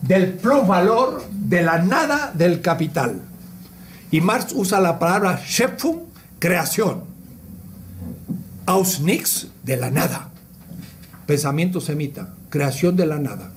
del plusvalor de la nada del capital. Y Marx usa la palabra Schöpfung, creación. Aus de la nada. Pensamiento semita, creación de la nada.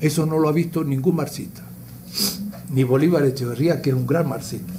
Eso no lo ha visto ningún marxista. Ni Bolívar Echeverría, que era un gran marxista.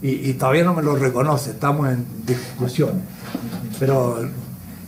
Y, todavía no me lo reconoce, estamos en discusión. Pero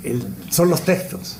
el- son los textos.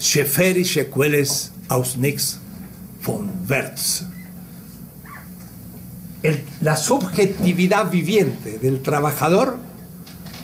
Scheferi Schecueles aus nichts von Wertz. La subjetividad viviente del trabajador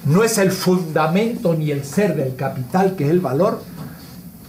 no es el fundamento ni el ser del capital, que es el valor,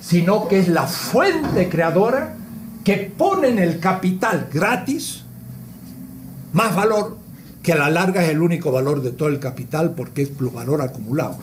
sino que es la fuente creadora que pone en el capital gratis más valor que a la larga es el único valor de todo el capital porque es plusvalor acumulado.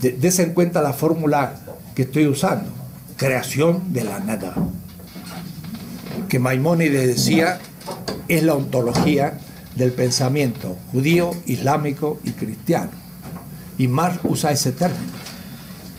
De- en cuenta la fórmula que estoy usando, creación de la nada. Que Maimónides decía es la ontología del pensamiento judío, islámico y cristiano. Y Marx usa ese término.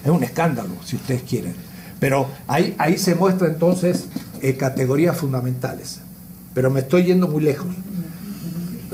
Es un escándalo, si ustedes quieren. Pero ahí, ahí se muestra entonces eh, categorías fundamentales. Pero me estoy yendo muy lejos.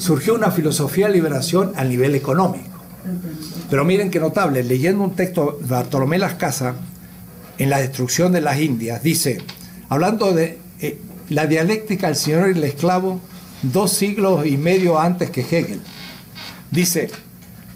Surgió una filosofía de liberación a nivel económico. Pero miren qué notable, leyendo un texto de Bartolomé Las Casas, en la destrucción de las Indias, dice, hablando de eh, la dialéctica del señor y el esclavo, dos siglos y medio antes que Hegel, dice,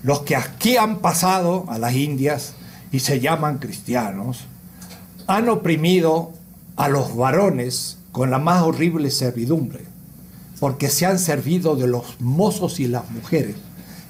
los que aquí han pasado a las Indias y se llaman cristianos, han oprimido a los varones con la más horrible servidumbre, porque se han servido de los mozos y las mujeres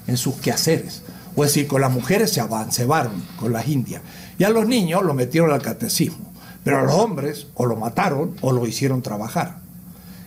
en sus quehaceres. O es decir, con las mujeres se avancebaron con las indias. Y a los niños los metieron al catecismo. Pero a los hombres o lo mataron o lo hicieron trabajar.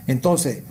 Entonces,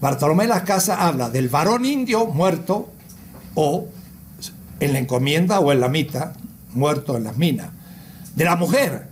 Bartolomé Las Casas habla del varón indio muerto o en la encomienda o en la mita, muerto en las minas. De la mujer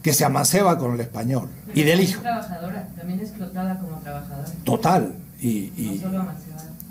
que se amanceba con el español. Y del hijo. trabajadora, también explotada como trabajadora. Total. Y, y- No solo.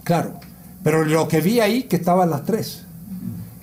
Claro, pero lo que vi ahí que estaban las tres,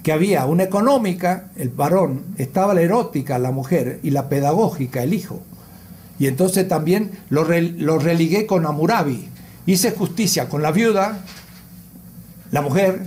que había una económica, el varón, estaba la erótica, la mujer, y la pedagógica, el hijo. Y entonces también lo, re- lo religué con Amurabi. Hice justicia con la viuda, la mujer,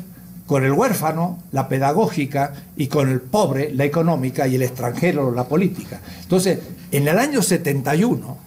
con el huérfano, la pedagógica, y con el pobre, la económica, y el extranjero, la política. Entonces, en el año 71,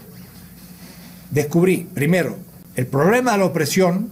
descubrí, primero, el problema de la opresión,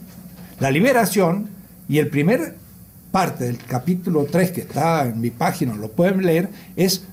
la liberación y el primer parte del capítulo 3 que está en mi página, lo pueden leer, es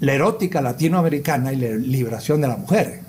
la erótica latinoamericana y la liberación de la mujer,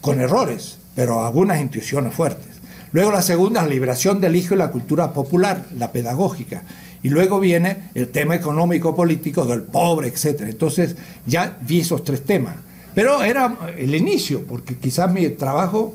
con errores, pero algunas intuiciones fuertes. Luego la segunda, la liberación del hijo y la cultura popular, la pedagógica. Y luego viene el tema económico-político del pobre, etc. Entonces ya vi esos tres temas. Pero era el inicio, porque quizás mi trabajo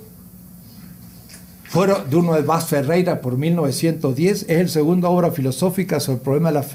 fueron de uno de Vaz Ferreira por 1910, es el segunda obra filosófica sobre el problema de la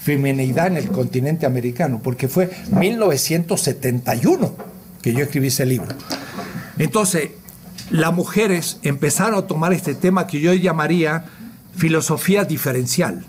feminidad en el continente americano, porque fue 1971 que yo escribí ese libro. Entonces, las mujeres empezaron a tomar este tema que yo llamaría filosofía diferencial.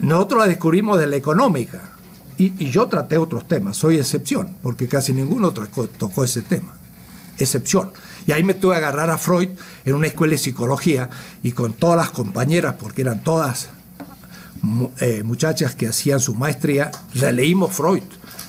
Nosotros la descubrimos de la económica y, yo traté otros temas, soy excepción, porque casi ninguno tocó ese tema excepción. Y ahí me tuve que agarrar a Freud en una escuela de psicología y con todas las compañeras, porque eran todas eh, muchachas que hacían su maestría, releímos Freud.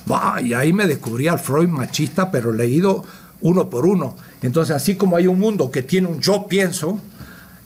Bah, y ahí me descubrí al Freud machista, pero leído uno por uno. Entonces, así como hay un mundo que tiene un yo pienso,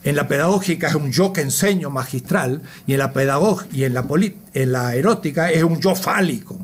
en la pedagógica es un yo que enseño magistral y en la y en la, en la erótica es un yo fálico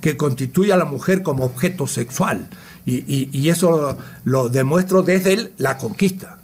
que constituye a la mujer como objeto sexual. Y, y- y eso lo, demuestro desde el- la conquista.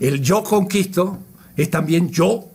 El yo conquisto es también yo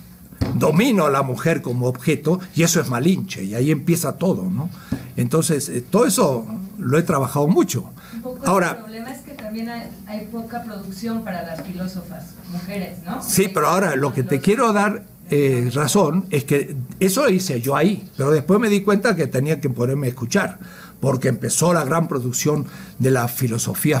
domino a la mujer como objeto y eso es malinche y ahí empieza todo, ¿no? Entonces, eh, todo eso lo he trabajado mucho. Un poco Ahora- el problema es que también hay, hay poca producción para las filósofas, mujeres, ¿no? Sí, pero ahora lo que te quiero dar eh, razón es que eso lo hice yo ahí, pero después me di cuenta que tenía que ponerme a escuchar, porque empezó la gran producción de la filosofía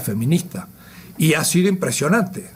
feminista y ha sido impresionante.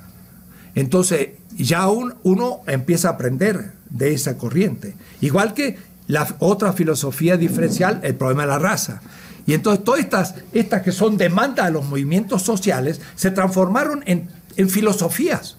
Entonces, ya un- uno empieza a aprender de esa corriente. Igual que la otra filosofía diferencial, el problema de la raza. Y entonces todas estas, estas que son demanda de los movimientos sociales se transformaron en, en filosofías.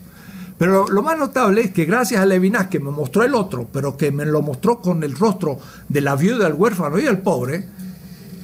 Pero lo, lo más notable es que gracias a Levinas, que me mostró el otro, pero que me lo mostró con el rostro de la viuda, el huérfano y el pobre,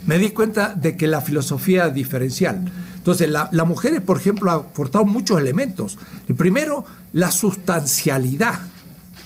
me di cuenta de que la filosofía diferencial. Entonces, la, la mujer, por ejemplo, ha aportado muchos elementos. El primero, la sustancialidad.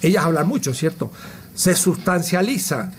Ellas hablan mucho, ¿cierto? Se sustancializa.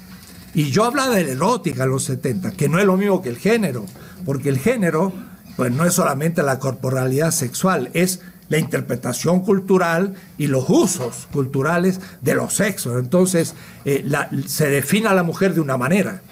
Y yo hablaba de la erótica en los 70, que no es lo mismo que el género, porque el género, pues no es solamente la corporalidad sexual, es la interpretación cultural y los usos culturales de los sexos. Entonces, eh, se define a la mujer de una manera.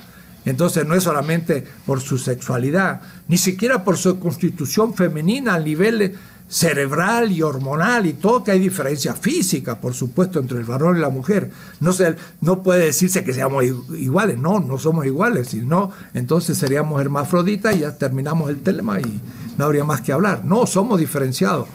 Entonces no es solamente por su sexualidad, ni siquiera por su constitución femenina a nivel cerebral y hormonal y todo, que hay diferencia física, por supuesto, entre el varón y la mujer. No, se, no puede decirse que seamos iguales, no, no somos iguales, sino entonces seríamos hermafroditas y ya terminamos el tema y no habría más que hablar. No, somos diferenciados.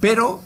Pero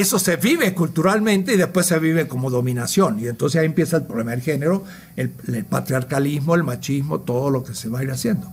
eso se vive culturalmente y después se vive como dominación. Y entonces ahí empieza el problema del género, el, patriarcalismo, el machismo, todo lo que se va a ir haciendo.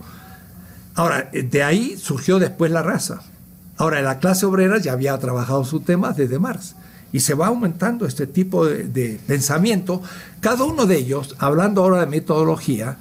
Ahora, de ahí surgió después la raza. Ahora, la clase obrera ya había trabajado su tema desde Marx. Y se va aumentando este tipo de pensamiento. Cada uno de ellos, hablando ahora de metodología,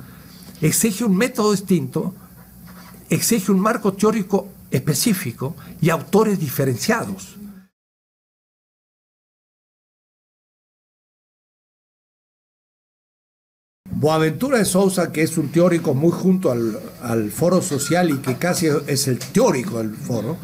exige un método distinto, exige un marco teórico específico y autores diferenciados. Boaventura de Sousa, que es un teórico muy junto al, foro social y que casi es el teórico del foro,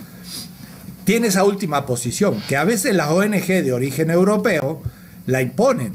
tiene esa última posición, que a veces las ONG de origen europeo la imponen,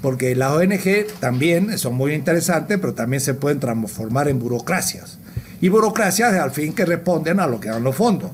porque las ONG también son muy interesantes, pero también se pueden transformar en burocracias. Y burocracias al fin que responden a lo que dan los fondos.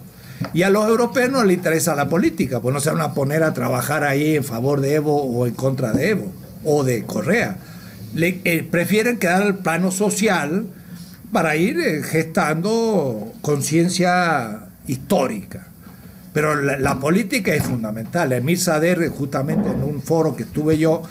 Y a los europeos no les interesa la política, pues no se van a poner a trabajar ahí en favor de Evo o en contra de Evo o de Correa. Le- eh, prefieren quedar al plano social para ir eh, gestando conciencia histórica. Pero la, política es fundamental. Emir Sader, justamente en un foro que tuve yo,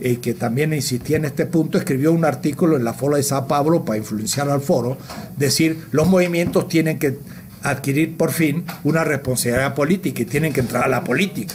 eh, que también insistía en este punto, escribió un artículo en la Fola de Sao Paulo para influenciar al foro, decir, los movimientos tienen que adquirir por fin una responsabilidad política y tienen que entrar a la política.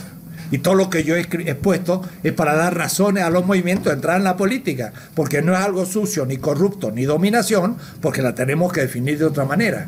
Y todo lo que yo he expuesto es para dar razones a los movimientos de entrar en la política, porque no es algo sucio, ni corrupto, ni dominación, porque la tenemos que definir de otra manera.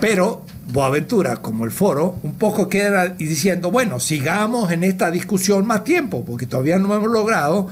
Pero Boaventura, como el foro, un poco queda diciendo, bueno, sigamos en esta discusión más tiempo, porque todavía no hemos logrado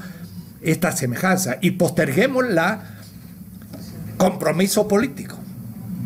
esta semejanza, y posterguemos la compromiso político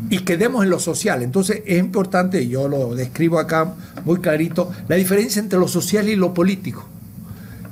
y quedemos en lo social. Entonces es importante, yo lo describo acá muy clarito, la diferencia entre lo social y lo político.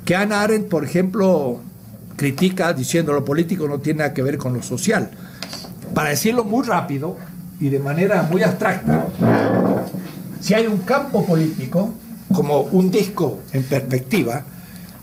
Que Ana Arendt, por ejemplo, critica diciendo lo político no tiene nada que ver con lo social. Para decirlo muy rápido y de manera muy abstracta, si hay un campo político, como un disco en perspectiva,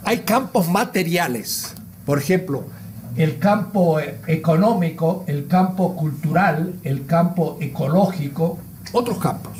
hay campos materiales. Por ejemplo, el campo económico, el campo cultural, el campo ecológico, otros campos.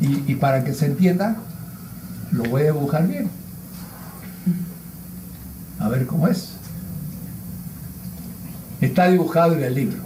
Y, y para que se entienda, lo voy a dibujar bien. A ver cómo es. Está dibujado en el libro.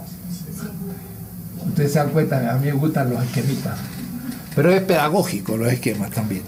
Ustedes se dan cuenta, a mí me gustan los esquemitas. Pero es pedagógico los esquemas también.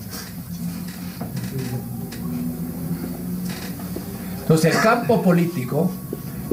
Entonces el campo político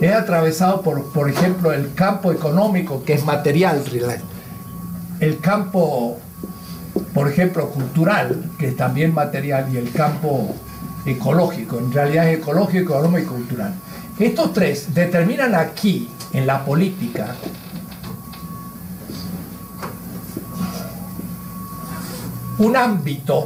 es atravesado por, por ejemplo, el campo económico, que es material, el campo, por ejemplo, cultural, que es también material, y el campo ecológico, en realidad es ecológico, económico y cultural. Estos tres determinan aquí, en la política, un ámbito,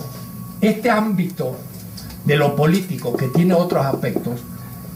este ámbito de lo político que tiene otros aspectos,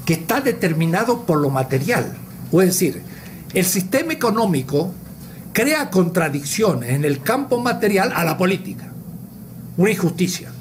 que está determinado por lo material. Es decir, el sistema económico crea contradicciones en el campo material a la política, una injusticia.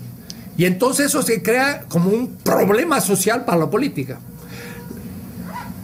Y entonces eso se crea como un problema social para la política.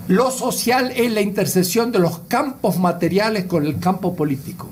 Lo social es la intersección de los campos materiales con el campo político,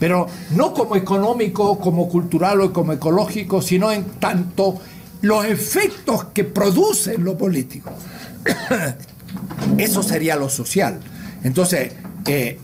pero no como económico, como cultural o como ecológico, sino en tanto los efectos que producen lo político. Eso sería lo social. Entonces, eh,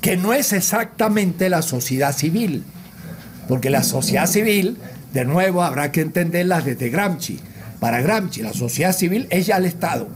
que no es exactamente la sociedad civil, porque la sociedad civil, de nuevo, habrá que entenderla desde Gramsci. Para Gramsci, la sociedad civil es ya el Estado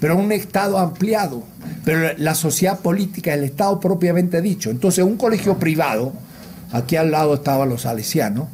pero un Estado ampliado. Pero la sociedad política, el Estado propiamente dicho. Entonces, un colegio privado, aquí al lado estaban los salesianos,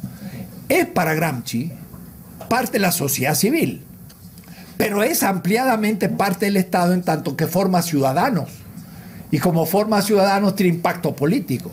es para Gramsci parte de la sociedad civil, pero es ampliadamente parte del Estado en tanto que forma ciudadanos. Y como forma ciudadanos tiene impacto político.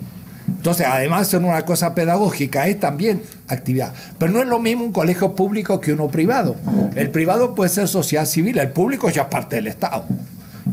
Entonces, además de una cosa pedagógica, es también actividad. Pero no es lo mismo un colegio público que uno privado. El privado puede ser sociedad civil, el público ya es parte del Estado.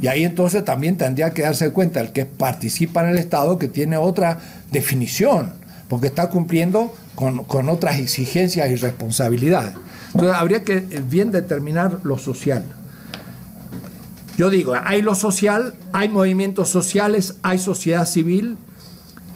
Y ahí entonces también tendría que darse cuenta el que participa en el Estado que tiene otra definición, porque está cumpliendo con, con otras exigencias y responsabilidades. Entonces habría que bien determinar lo social. Yo digo, hay lo social, hay movimientos sociales, hay sociedad civil,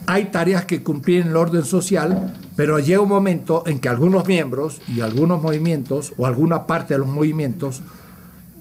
hay tareas que cumplir en el orden social, pero llega un momento en que algunos miembros y algunos movimientos o alguna parte de los movimientos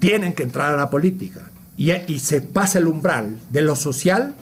tienen que entrar a la política y, y se pasa el umbral de lo social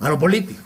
a lo político,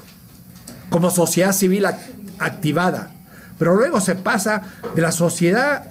como sociedad civil act- activada, pero luego se pasa de la sociedad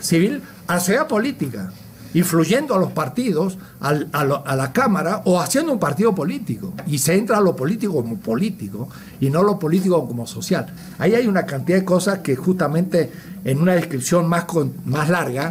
civil a la sociedad política, influyendo a los partidos, a, la Cámara o haciendo un partido político. Y se entra a lo político como político y no lo político como social. Ahí hay una cantidad de cosas que justamente en una descripción más, más larga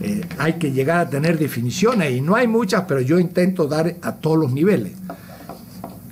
eh, hay que llegar a tener definiciones y no hay muchas, pero yo intento dar a todos los niveles.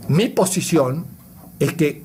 Mi posición es que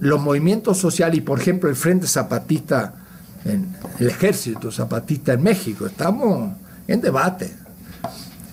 los movimientos sociales y por ejemplo el Frente Zapatista, en el Ejército Zapatista en México, estamos en debate.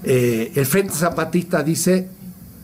Eh, el Frente Zapatista dice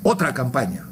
otra campaña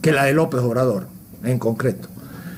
que la de López Obrador en concreto.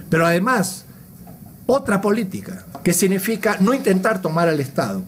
Pero además, otra política, que significa no intentar tomar al Estado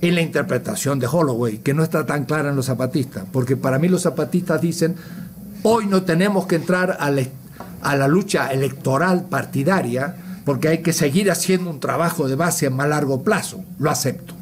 en la interpretación de Holloway, que no está tan clara en los zapatistas, porque para mí los zapatistas dicen, hoy no tenemos que entrar a la, a la lucha electoral partidaria, porque hay que seguir haciendo un trabajo de base a más largo plazo, lo acepto.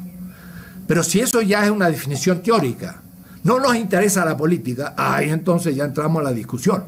Pero si eso ya es una definición teórica, no nos interesa la política, ahí entonces ya entramos a la discusión.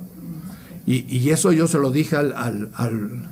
Y, eso yo se lo dije al, al, al,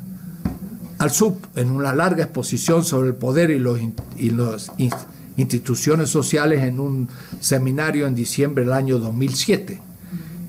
al SUP en una larga exposición sobre el poder y las y los in- instituciones sociales en un seminario en diciembre del año 2007.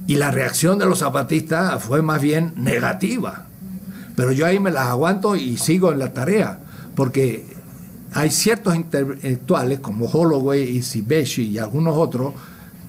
Y la reacción de los zapatistas fue más bien negativa. Pero yo ahí me las aguanto y sigo en la tarea, porque hay ciertos intelectuales como Holloway y Sibeshi y algunos otros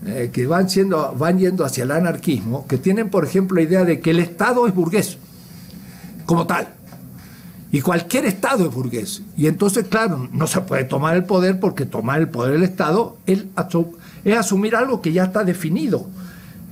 eh, que van, siendo, van yendo hacia el anarquismo, que tienen, por ejemplo, la idea de que el Estado es burgués, como tal. Y cualquier Estado es burgués. Y entonces, claro, no se puede tomar el poder porque tomar el poder del Estado es, asu- es asumir algo que ya está definido.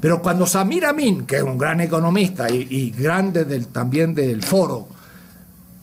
Pero cuando Samir Amin, que es un gran economista y, grande también del foro,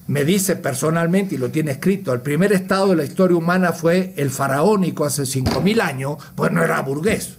me dice personalmente, y lo tiene escrito, el primer estado de la historia humana fue el faraónico hace 5.000 años, pues no era burgués.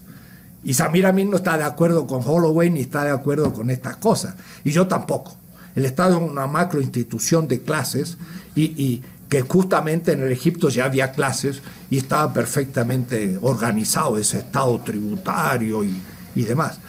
Y Samir Amin no está de acuerdo con Holloway ni está de acuerdo con estas cosas. Y yo tampoco. El Estado es una macroinstitución de clases y, y que justamente en el Egipto ya había clases y estaba perfectamente organizado ese Estado tributario y, y demás.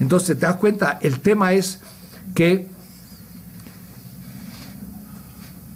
Entonces, te das cuenta, el tema es que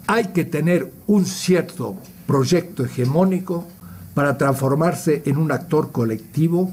hay que tener un cierto proyecto hegemónico para transformarse en un actor colectivo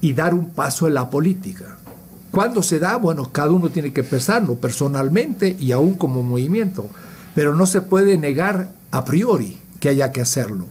y dar un paso en la política. ¿Cuándo se da? Bueno, cada uno tiene que pensarlo personalmente y aún como movimiento, pero no se puede negar a priori que haya que hacerlo.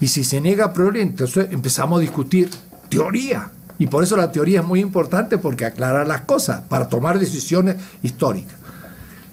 Y si se niega a priori, entonces empezamos a discutir teoría. Y por eso la teoría es muy importante porque aclara las cosas para tomar decisiones históricas.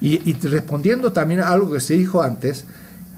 Y, respondiendo también a algo que se dijo antes,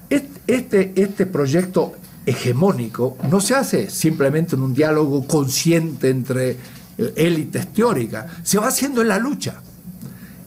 est- este, este proyecto hegemónico no se hace simplemente en un diálogo consciente entre eh, élites teóricas, se va haciendo en la lucha.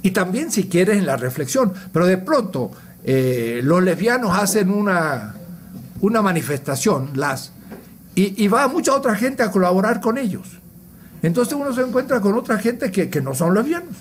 Y también, si quieres, en la reflexión. Pero de pronto, eh, los lesbianos hacen una, una manifestación, las, y va mucha otra gente a colaborar con ellos. Entonces uno se encuentra con otra gente que, que no son lesbianos,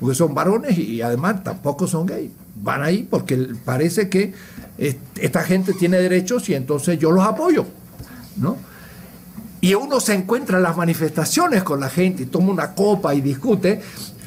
porque son varones y, además tampoco son gays. Van ahí porque parece que esta gente tiene derechos y entonces yo los apoyo, ¿no? Y uno se encuentra en las manifestaciones con la gente y toma una copa y discute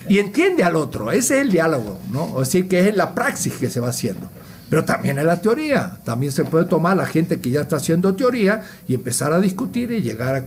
y entiende al otro. Ese es el diálogo, ¿no? Es decir, que es la praxis que se va haciendo. Pero también en la teoría. También se puede tomar la gente que ya está haciendo teoría y empezar a discutir y llegar a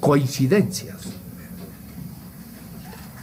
coincidencias.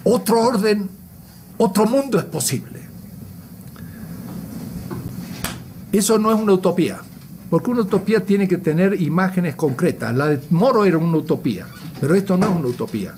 Otro orden, otro mundo es posible. Eso no es una utopía, porque una utopía tiene que tener imágenes concretas. La de Moro era una utopía, pero esto no es una utopía.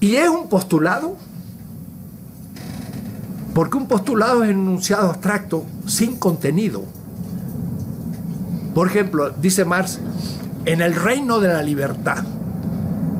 Y es un postulado, porque un postulado es un enunciado abstracto sin contenido. Por ejemplo, dice Marx, en el reino de la libertad.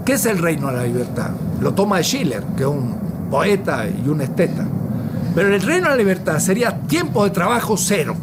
¿Qué es el reino de la libertad? Lo toma de Schiller, que es un poeta y un esteta. Pero el reino de la libertad sería tiempo de trabajo cero.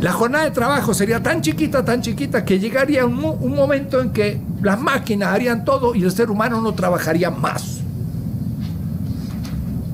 La jornada de trabajo sería tan chiquita, tan chiquita, que llegaría un momento en que las máquinas harían todo y el ser humano no trabajaría más.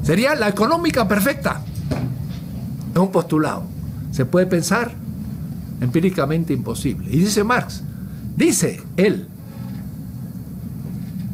Sería la económica perfecta. Es un postulado. Se puede pensar empíricamente imposible. Y dice Marx, dice él,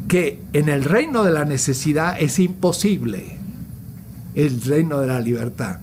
que en el reino de la necesidad es imposible el reino de la libertad.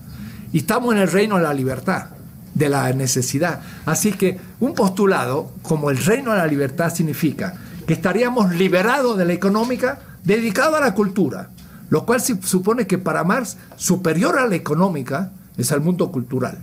Y estamos en el reino de la libertad, de la necesidad. Así que un postulado como el reino de la libertad significa que estaríamos liberados de la económica, dedicado a la cultura, lo cual supone que para Marx superior a la económica es al mundo cultural.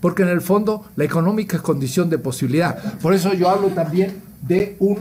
Porque en el fondo la económica es condición de posibilidad. Por eso yo hablo también de un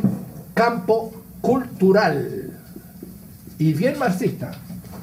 campo cultural y bien marxista.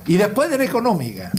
Y después de la económica.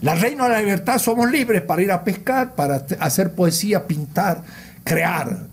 La reina de la libertad somos libres para ir a pescar, para hacer poesía, pintar, crear.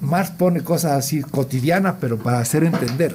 Marx pone cosas así cotidianas, pero para hacer entender.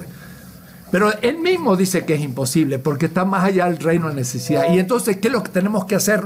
Pero él mismo dice que es imposible porque está más allá del reino de necesidad. Y entonces, ¿qué es lo que tenemos que hacer?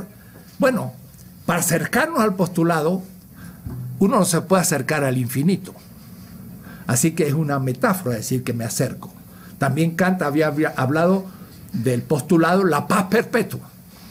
Bueno, para acercarnos al postulado, uno no se puede acercar al infinito. Así que es una metáfora decir que me acerco. También Kant había, hablado del postulado la paz perpetua.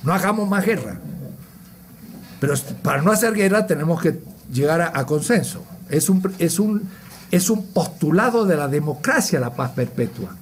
No hagamos más guerra. Pero para no hacer guerra tenemos que llegar a, a consenso. Es un, es, un, es un postulado de la democracia la paz perpetua.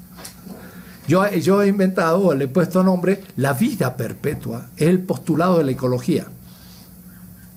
Yo, yo he inventado, le he puesto nombre, la vida perpetua. Es el postulado de la ecología.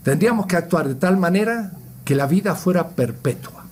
Tendríamos que actuar de tal manera que la vida fuera perpetua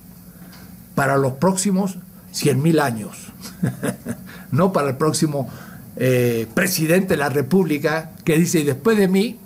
para los próximos 100.000 años, no para el próximo eh, presidente de la República que dice, y después de mí,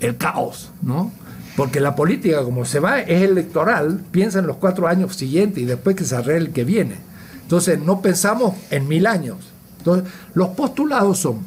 el caos, ¿no? Porque la política, como se va, es electoral, piensa en los cuatro años siguientes y después que se arregle el que viene. Entonces, no pensamos en mil años. Entonces, los postulados son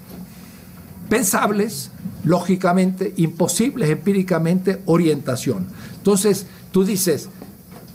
pensables, lógicamente, imposibles empíricamente, orientación. Entonces, tú dices,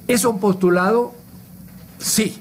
¿es un postulado? Sí.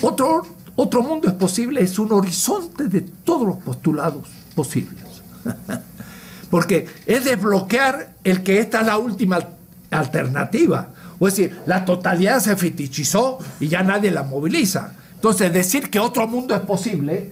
Otro, otro mundo es posible, es un horizonte de todos los postulados posibles. Porque es desbloquear el que esta es la última alternativa. O es decir, la totalidad se fetichizó y ya nadie la moviliza. Entonces, decir que otro mundo es posible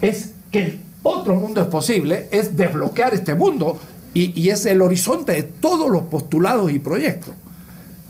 es que otro mundo es posible, es desbloquear este mundo y, y es el horizonte de todos los postulados y proyectos.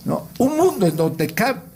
¿no? Un mundo en donde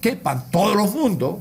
quepan todos los mundos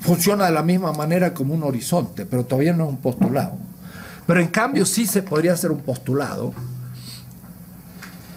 funciona de la misma manera como un horizonte, pero todavía no es un postulado. Pero en cambio sí se podría hacer un postulado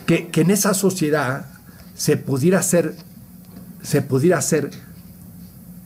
que, que en esa sociedad se pudiera hacer, se pudiera hacer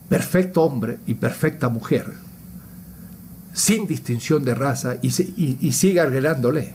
perfecto hombre y perfecta mujer, sin distinción de raza, y, se- y, y agregándole.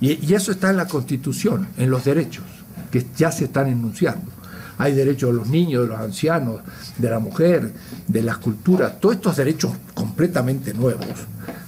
Y, y eso está en la Constitución, en los derechos, que ya se están enunciando. Hay derechos de los niños, de los ancianos, de la mujer, de las culturas, todos estos derechos completamente nuevos.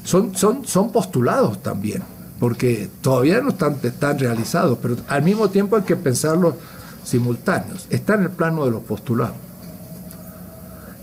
Son, son, son postulados también, porque todavía no están, realizados, pero al mismo tiempo hay que pensarlos simultáneos. Está en el plano de los postulados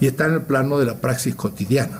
y está en el plano de la praxis cotidiana.